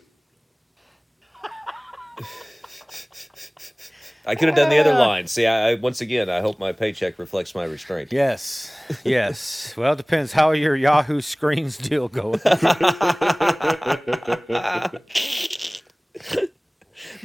I could have done the other line. See, I, I once again, I hope my paycheck reflects my restraint. Yes, yes. Well, it depends how your Yahoo screens deal going.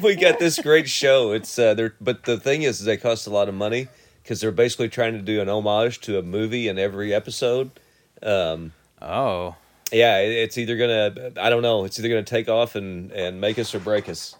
we got this great show. It's uh, they're, but the thing is, is they cost a lot of money because they're basically trying to do an homage to a movie in every episode. Um, Oh. Yeah, it's either gonna, I don't know, it's either gonna take off and and make us or break us.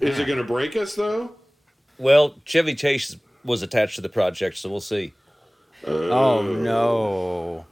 Is it going to break us though? Well, Chevy Chase was attached to the project, so we'll see. Oh, oh no.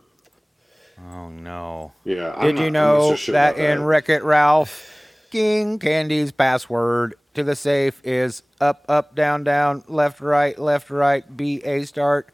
Oh no. Yeah. I'm Did not- you I'm know not so sure that about in Wreck It Ralph, King Candy's password to the safe is up, up, down, down, left, right, left, right, B, A start,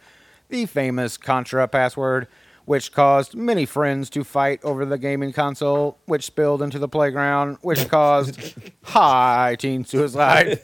the famous Contra password, which caused many friends to fight over the gaming console, which spilled into the playground, which caused high teen suicide.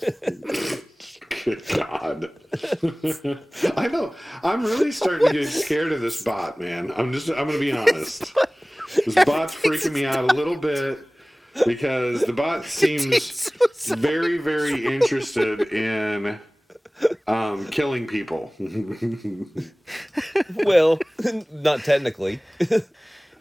Good God. I know. I'm really starting to get scared of this bot, man. I'm just, I'm going to be honest. This bot's freaking me out a little bit because the bot seems very, very interested in um, killing people. Well, not technically.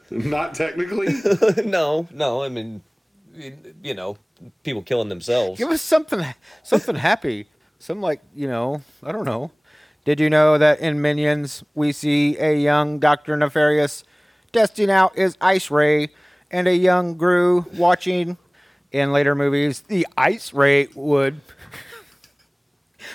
Not technically. no, no. I mean, you know, people killing themselves. Give us something, something happy. Some like you know, I don't know. Did you know that in Minions we see a young Doctor Nefarious testing out his ice ray, and a young Gru watching? In later movies, the ice ray would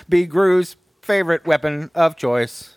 be Gru's favorite weapon of choice.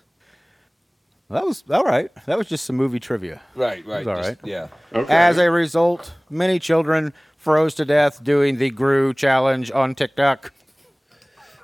That was all right. That was just some movie trivia. Right, right. all just- right. Yeah. Okay. As a result, many children froze to death doing the GRU challenge on TikTok.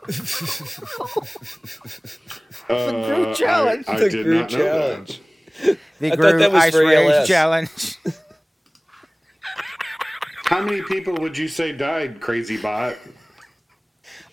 the GRU challenge. Uh, I The did GRU not know challenge. the I thought GRU that was ice for rage ALS. challenge. How many people would you say died, crazy bot?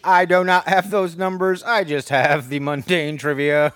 I do not have those numbers. I just have the mundane trivia.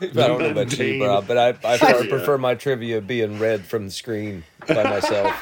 I don't know about you, Mundane Bob, but I, I far trivia. prefer my trivia being read from the screen by myself.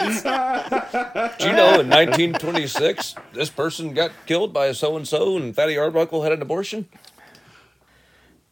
Do you know in 1926 this person got killed by a so and so and Fatty Arbuckle had an abortion?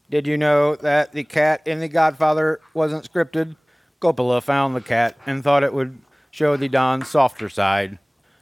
Did you know that the cat in The Godfather wasn't scripted? Coppola found the cat and thought it would show the Don's softer side.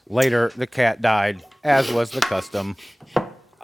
Later, the cat died, as was the custom.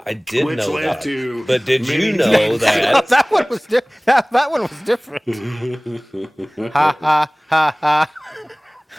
I did Which know that. to but did you know deaths. that? that one was di- that, that one was different. ha ha ha ha.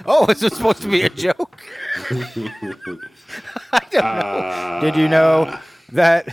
Oh, is this supposed to be a joke? I don't know. Ah. Did you know that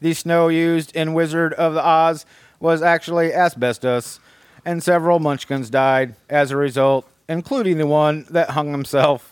the snow used in Wizard of the Oz was actually asbestos, and several munchkins died as a result, including the one that hung himself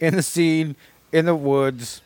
in the scene in the woods.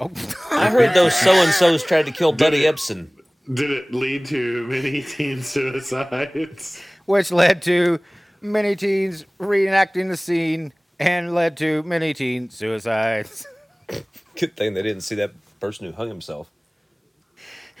Oh. I heard those so and so's tried to kill Buddy it? Ebsen. Did it lead to many teen suicides? which led to many teens reenacting the scene and led to many teen suicides. Good thing they didn't see that person who hung himself.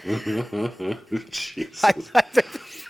Jesus. I, I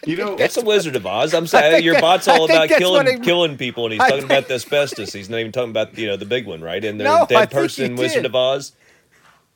You know, That's a Wizard of Oz. I'm saying your bot's all about killing what he- killing people, and he's I talking about the asbestos. He's not even talking about you know the big one, right? And the No, dead person, Wizard of Oz.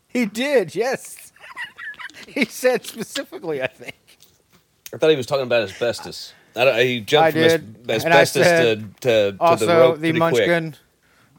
he did, yes. he said specifically, I think. I thought he was talking about asbestos. I don't, he jumped I from did, asbestos said to, to, to Also, the rope the pretty munchkin,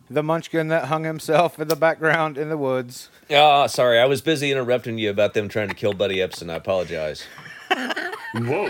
the munchkin that hung himself in the background in the woods. quick. Ah, sorry, I was busy interrupting you about them trying to kill Buddy Ebsen. I apologize. whoa.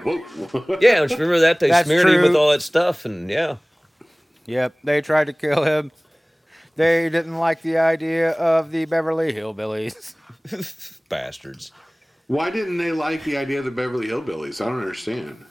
whoa. Yeah, don't you remember that? They That's smeared him with all that stuff, and yeah. Yep, they tried to kill him. They didn't like the idea of the Beverly Hillbillies. Bastards. Why didn't they like the idea of the Beverly Hillbillies? I don't understand.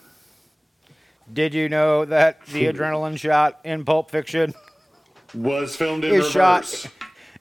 Did you know that the adrenaline shot in Pulp Fiction Was filmed in is shot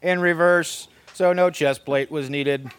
in reverse, so no chest plate was needed.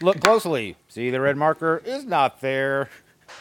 Look closely. See, the red marker is not there.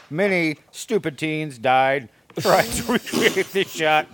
Many stupid teens died trying to recreate this shot.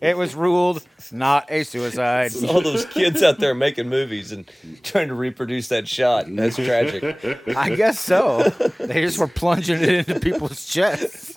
It was ruled not a suicide. All those kids out there making movies and trying to reproduce that shot. And that's tragic. I guess so. They just were plunging it into people's chests.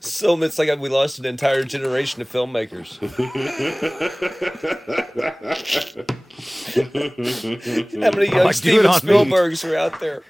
So it's like we lost an entire generation of filmmakers. How many young do it Steven on me. Spielbergs are out there?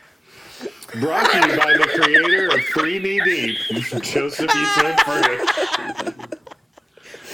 Brought to you by the creator of Three Knee Deep, Joseph E. Smith Furnish.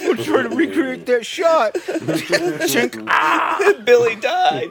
We're trying to recreate that shot. Chink. Ah! Billy died.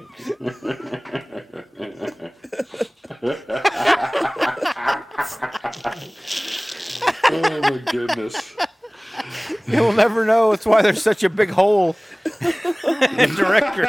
Oh my goodness. You'll never know. It's why there's such a big hole in directors.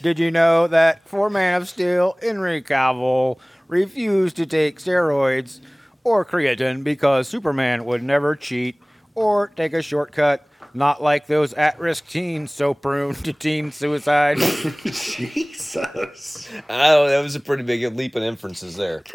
Did you know that for Man of Steel, Henry Cavill refused to take steroids or creatine because Superman would never cheat or take a shortcut, not like those at risk teens so prone to teen suicide? Jesus. I don't. That was a pretty big leap in inferences there.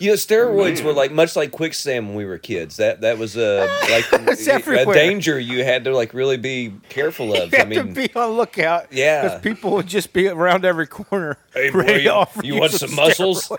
You know, steroids Man. were like much like quicksand when we were kids. That that was uh, like It's a danger you had to like really be careful of. You I mean, to be on lookout. Yeah. Because people would just be around every corner. Hey, boy, ready to you- offer you want some muscles?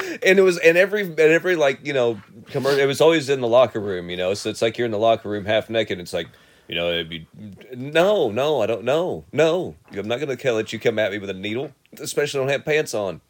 Steroids. and it was and every and every like you know commercial. It was always in the locker room. You know, so it's like you're in the locker room half naked. It's like. You know, it'd be, no, no, I don't know. No, I'm not going to let you come at me with a needle, especially don't have pants on.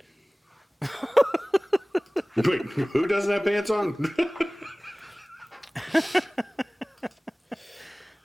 Wait, who doesn't have pants on?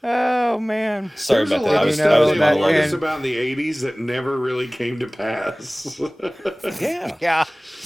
Oh, man. Sorry There's about a that. lot I was, you I was they that monologuing. warned us in- about in the 80s that never really came to pass. Yeah. Yeah.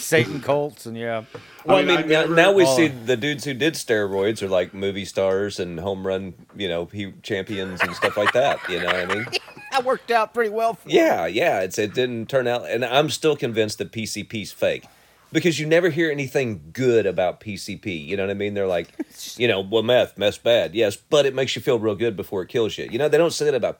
Satan cults and yeah. Well, I I mean, mean, I now, never- now we see the dudes who did steroids are like movie stars and home run, you know, he champions and stuff like that. You know what I mean? That worked out pretty well. For Yeah, yeah. It's it didn't turn out, and I'm still convinced that PCP's fake because you never hear anything good about PCP. You know what I mean? They're like, you know, well, meth, meth's bad, yes, but it makes you feel real good before it kills you. You know, they don't say that about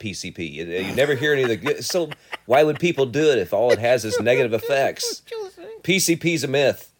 PCP. You, you never hear any of the good. So why would people do it if all it has is negative effects? PCP's a myth.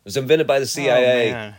It was invented by the CIA. Oh, man.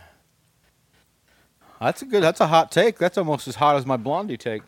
That's a good. That's a hot take. That's almost as hot as my Blondie take.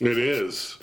It is.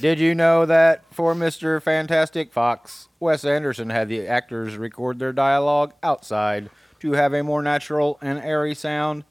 Did you know that for Mr. Fantastic Fox, Wes Anderson had the actors record their dialogue outside to have a more natural and airy sound?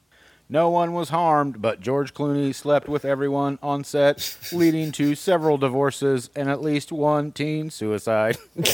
No one was harmed, but George Clooney slept with everyone on set, leading to several divorces and at least one teen suicide.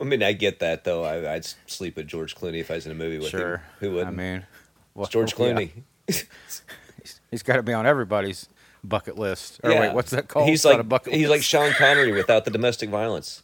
I mean, I get that though. I, I'd sleep with George Clooney if I was in a movie with him. Who wouldn't? I mean, well, It's George yeah. Clooney. He's got to be on everybody's bucket list. Or Yeah. wait, what's that called? He's It's like a bucket he's like. Sean Connery without the domestic violence.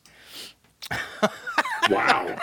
Wow.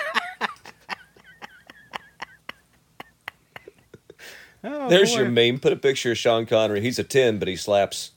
Oh, There's boy. your meme. Put a picture of Sean Connery. He's a ten, but he slaps.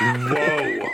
Whoa.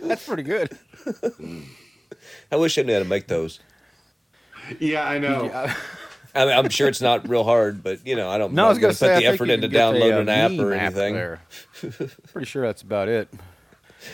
That's pretty good. I wish I knew how to make those. Yeah, I know. I mean, I'm sure it's not real hard, but you know, I don't. No, I was gonna put say the think effort into downloading uh, an app or meme anything. there. Pretty sure that's about it.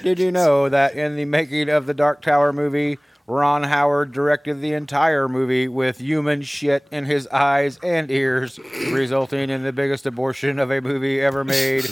Did you know that in the making of the Dark Tower movie, Ron Howard directed the entire movie with human shit in his eyes and ears, resulting in the biggest abortion of a movie ever made,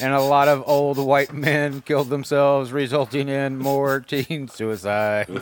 and a lot of old white men killed themselves, resulting in more teen suicide.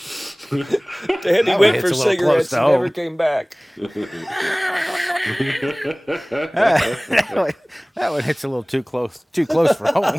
Daddy one went hits for a little cigarettes to and never came back. that, one, that one hits a little too close, too close for home.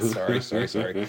sorry, sorry, sorry.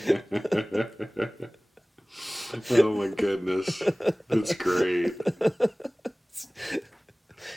Oh my goodness. That's great.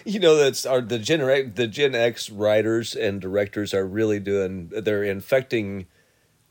You know that's our the Gen the Gen X writers and directors are really doing. They're infecting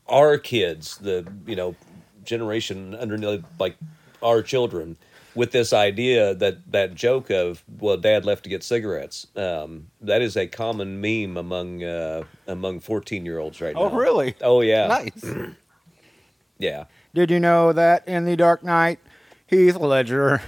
our kids, the you know generation underneath like our children, with this idea that that joke of well, Dad left to get cigarettes. Um, that is a common meme among uh, among fourteen year olds right now. Oh, really? Oh yeah, Nice. yeah. Did you know that in The Dark Knight, Heath Ledger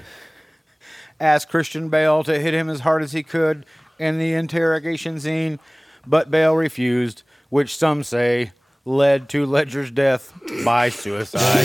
asked Christian Bale to hit him as hard as he could in the interrogation scene, but Bale refused, which some say led to Ledger's death by suicide.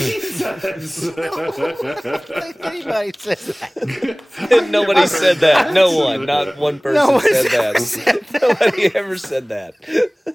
Anybody says that? Nobody said that. No one. Not one person No one said that. Nobody ever said that.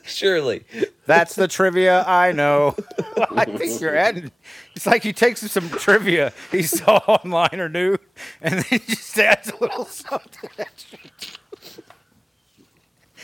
Surely. That's the trivia I know. I think you're adding. It's like he takes some trivia he saw online or knew, and then he just adds a little something extra.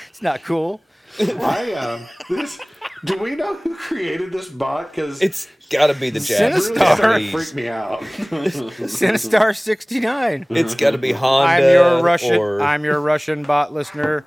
It's not cool. I um this do we know who created this bot? Because It's got to be the Japanese. really Sinistar. started freak me out. Sinistar sixty nine. It's got to be Honda. I'm your Russian. Or, I'm your Russian bot listener.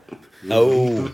oh,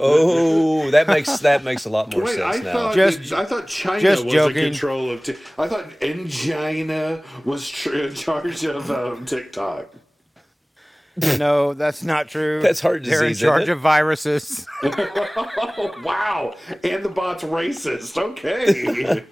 oh, that makes that makes a lot more Wait, I sense now. thought Just- I thought China just was joking. in control of. T- I thought China was tr- in charge of um, TikTok. No, that's not true. That's heart They're in disease, isn't charge of viruses. Oh wow! And the bot's racist. Okay.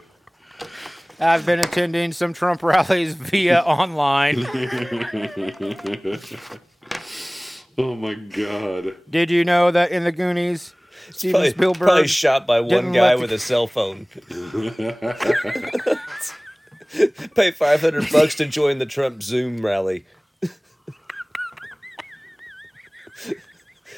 I've been attending some Trump rallies via online. oh my god. Did you know that in the Goonies, Steven Probably, Spielberg probably shot by one guy let the- with a cell phone. Pay five hundred bucks to join the Trump Zoom rally.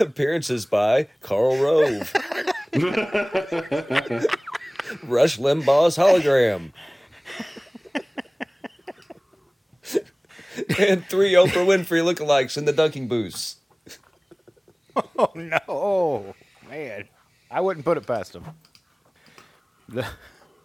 Appearances by Karl Rove. Rush Limbaugh's hologram. and three Oprah Winfrey lookalikes in the dunking booths. Oh no, man! I wouldn't put it past him. The,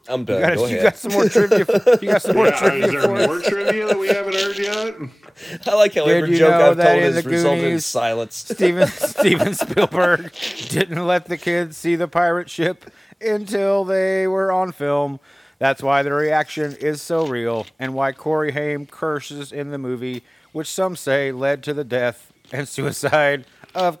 I'm done. you, got, Go you ahead. got some more trivia. You got some more Yeah, trivia is there more us? trivia that we haven't heard yet? I like how Did every joke I've told has resulted in silence. Steven Steven Spielberg didn't let the kids see the pirate ship until they were on film. That's why the reaction is so real, and why Corey Haim curses in the movie, which some say led to the death and suicide of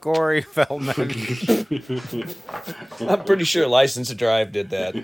Corey Feldman. I'm pretty sure License to Drive did that.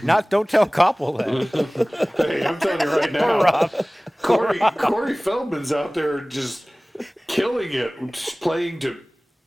Not, don't tell Koppel that. Hey, I'm telling you right now, Rob. Corey Corey Feldman's out there just killing it, just playing to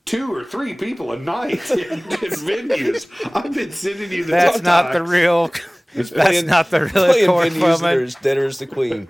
two or three people a night in, in venues. I've been sending you the That's not the TikToks. real. That's playing- not the real Corey venues Feldman. there's Dinner's the Queen.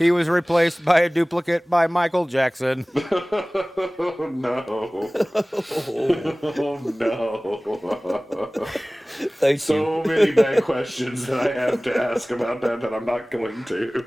He was replaced by a duplicate by Michael Jackson. Oh no! oh no! Thank you. So many bad questions that I have to ask about that that I'm not going to.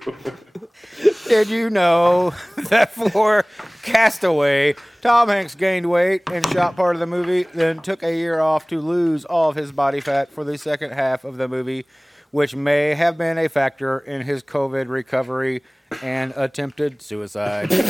Did you know that for Castaway, Tom Hanks gained weight and shot part of the movie, then took a year off to lose all of his body fat for the second half of the movie, which may have been a factor in his COVID recovery and attempted suicide.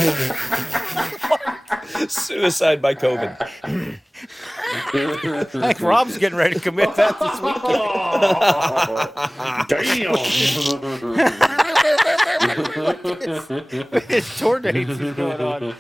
Suicide by COVID. I think Rob's getting ready to commit that this week. Damn! His tour dates is going on.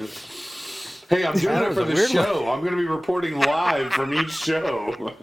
Hey, I'm doing it was for the weird show. I'm going to be reporting live from each show.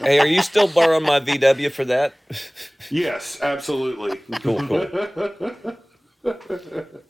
Hey, are you still borrowing my VW for that? yes, absolutely. Cool, cool.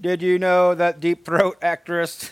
Did you know that Deep Throat actress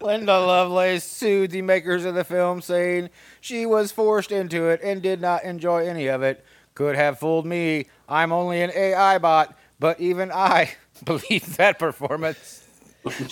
Linda Lovelace sued the makers of the film, saying she was forced into it and did not enjoy any of it? Could have fooled me. I'm only an AI bot, but even I believed that performance.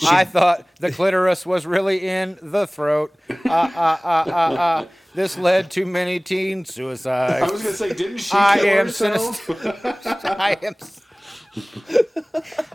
I thought the clitoris was really in the throat. Ah, ah, ah. This led to many teen suicides. I was going to say, didn't she I kill am herself? I am.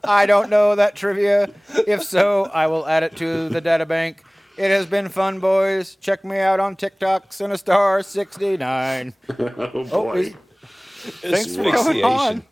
I don't know that trivia. If so, I will add it to the data bank. It has been fun, boys. Check me out on TikTok, Sinistar69. oh Oh, boy, is- thanks for coming on.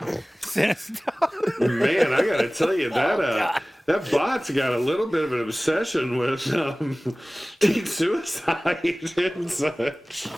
Sinistar. Man! I got to tell you that Oh, uh, that bot's got a little bit of an obsession with um, teen suicide and such.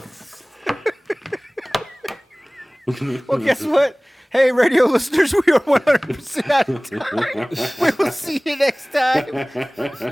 Well, guess what? Hey, radio listeners, we are 100% out of time. We will see you next time.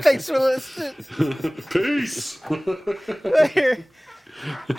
Thanks for listening. Peace.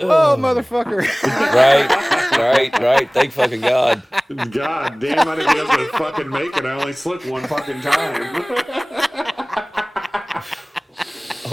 Oh, motherfucker. Right, right, right. Thank fucking God. God damn! I didn't get up to fucking make it. I only slipped one fucking time.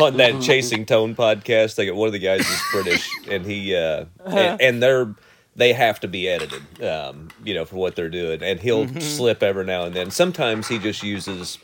on that Chasing Tone podcast, like one of the guys is British, and he uh, and, and they're they have to be edited, um, you know, for what they're doing, and he'll slip every now and then. Sometimes he just uses,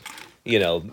you know,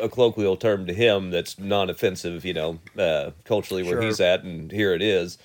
a colloquial term to him that's non-offensive, you know, uh, culturally where Sure. he's at, and here it is.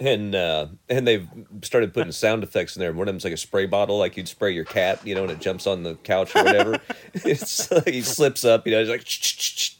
And uh, and they've started putting sound effects in there. One of them's like a spray bottle, like you'd spray your cat, you know, and it jumps on the couch or whatever. it's like he slips up, you know, he's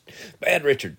like, "Bad Richard."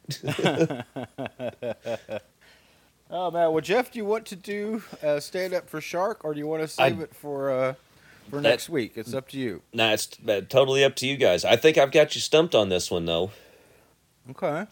Oh man, well Jeff, do you want to do uh, stand up for Shark, or do you want to save I- it for uh, for That- next week? It's up to you. Nah, it's uh, totally up to you guys. I think I've got you stumped on this one, though. Okay.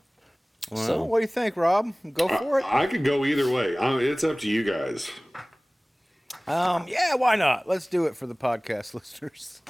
Well, So- what do you think, Rob? Go for it. I could go either way. Um, it's up to you guys. Um, yeah, why not? Let's do it for the podcast listeners,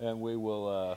and we will. uh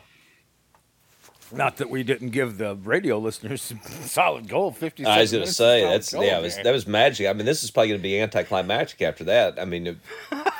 Not that we didn't give the radio listeners solid gold. Fifty. I was gonna say that's yeah, was, that was magic. I mean, this is probably gonna be anticlimactic after that. I mean, it,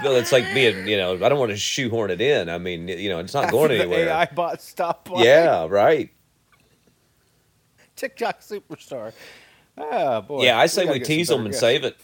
it's like being you know, I don't want to shoehorn it in. I mean, you know, it's not After going anywhere. AI bot stop. Yeah, right. TikTok superstar. Ah, boy. Yeah, I say gotta we tease them and save it.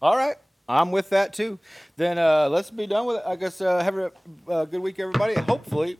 All right. I'm with that too. Then uh, let's be done with it. I guess uh, have a uh, good week, everybody. Hopefully,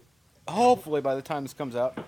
hopefully by the time this comes out,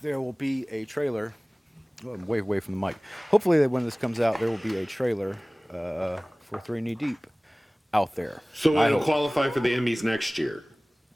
there will be a trailer. Oh, I'm way away from the mic. Hopefully, that when this comes out, there will be a trailer uh, for Three Knee Deep out there. So I it'll hope. qualify for the Emmys next year.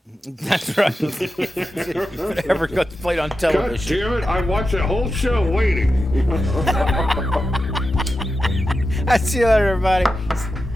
That's right. if it ever gets played on television. God television. damn it! I watched that whole show waiting. I see you later, everybody.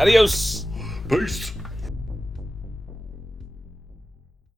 Adios. Peace.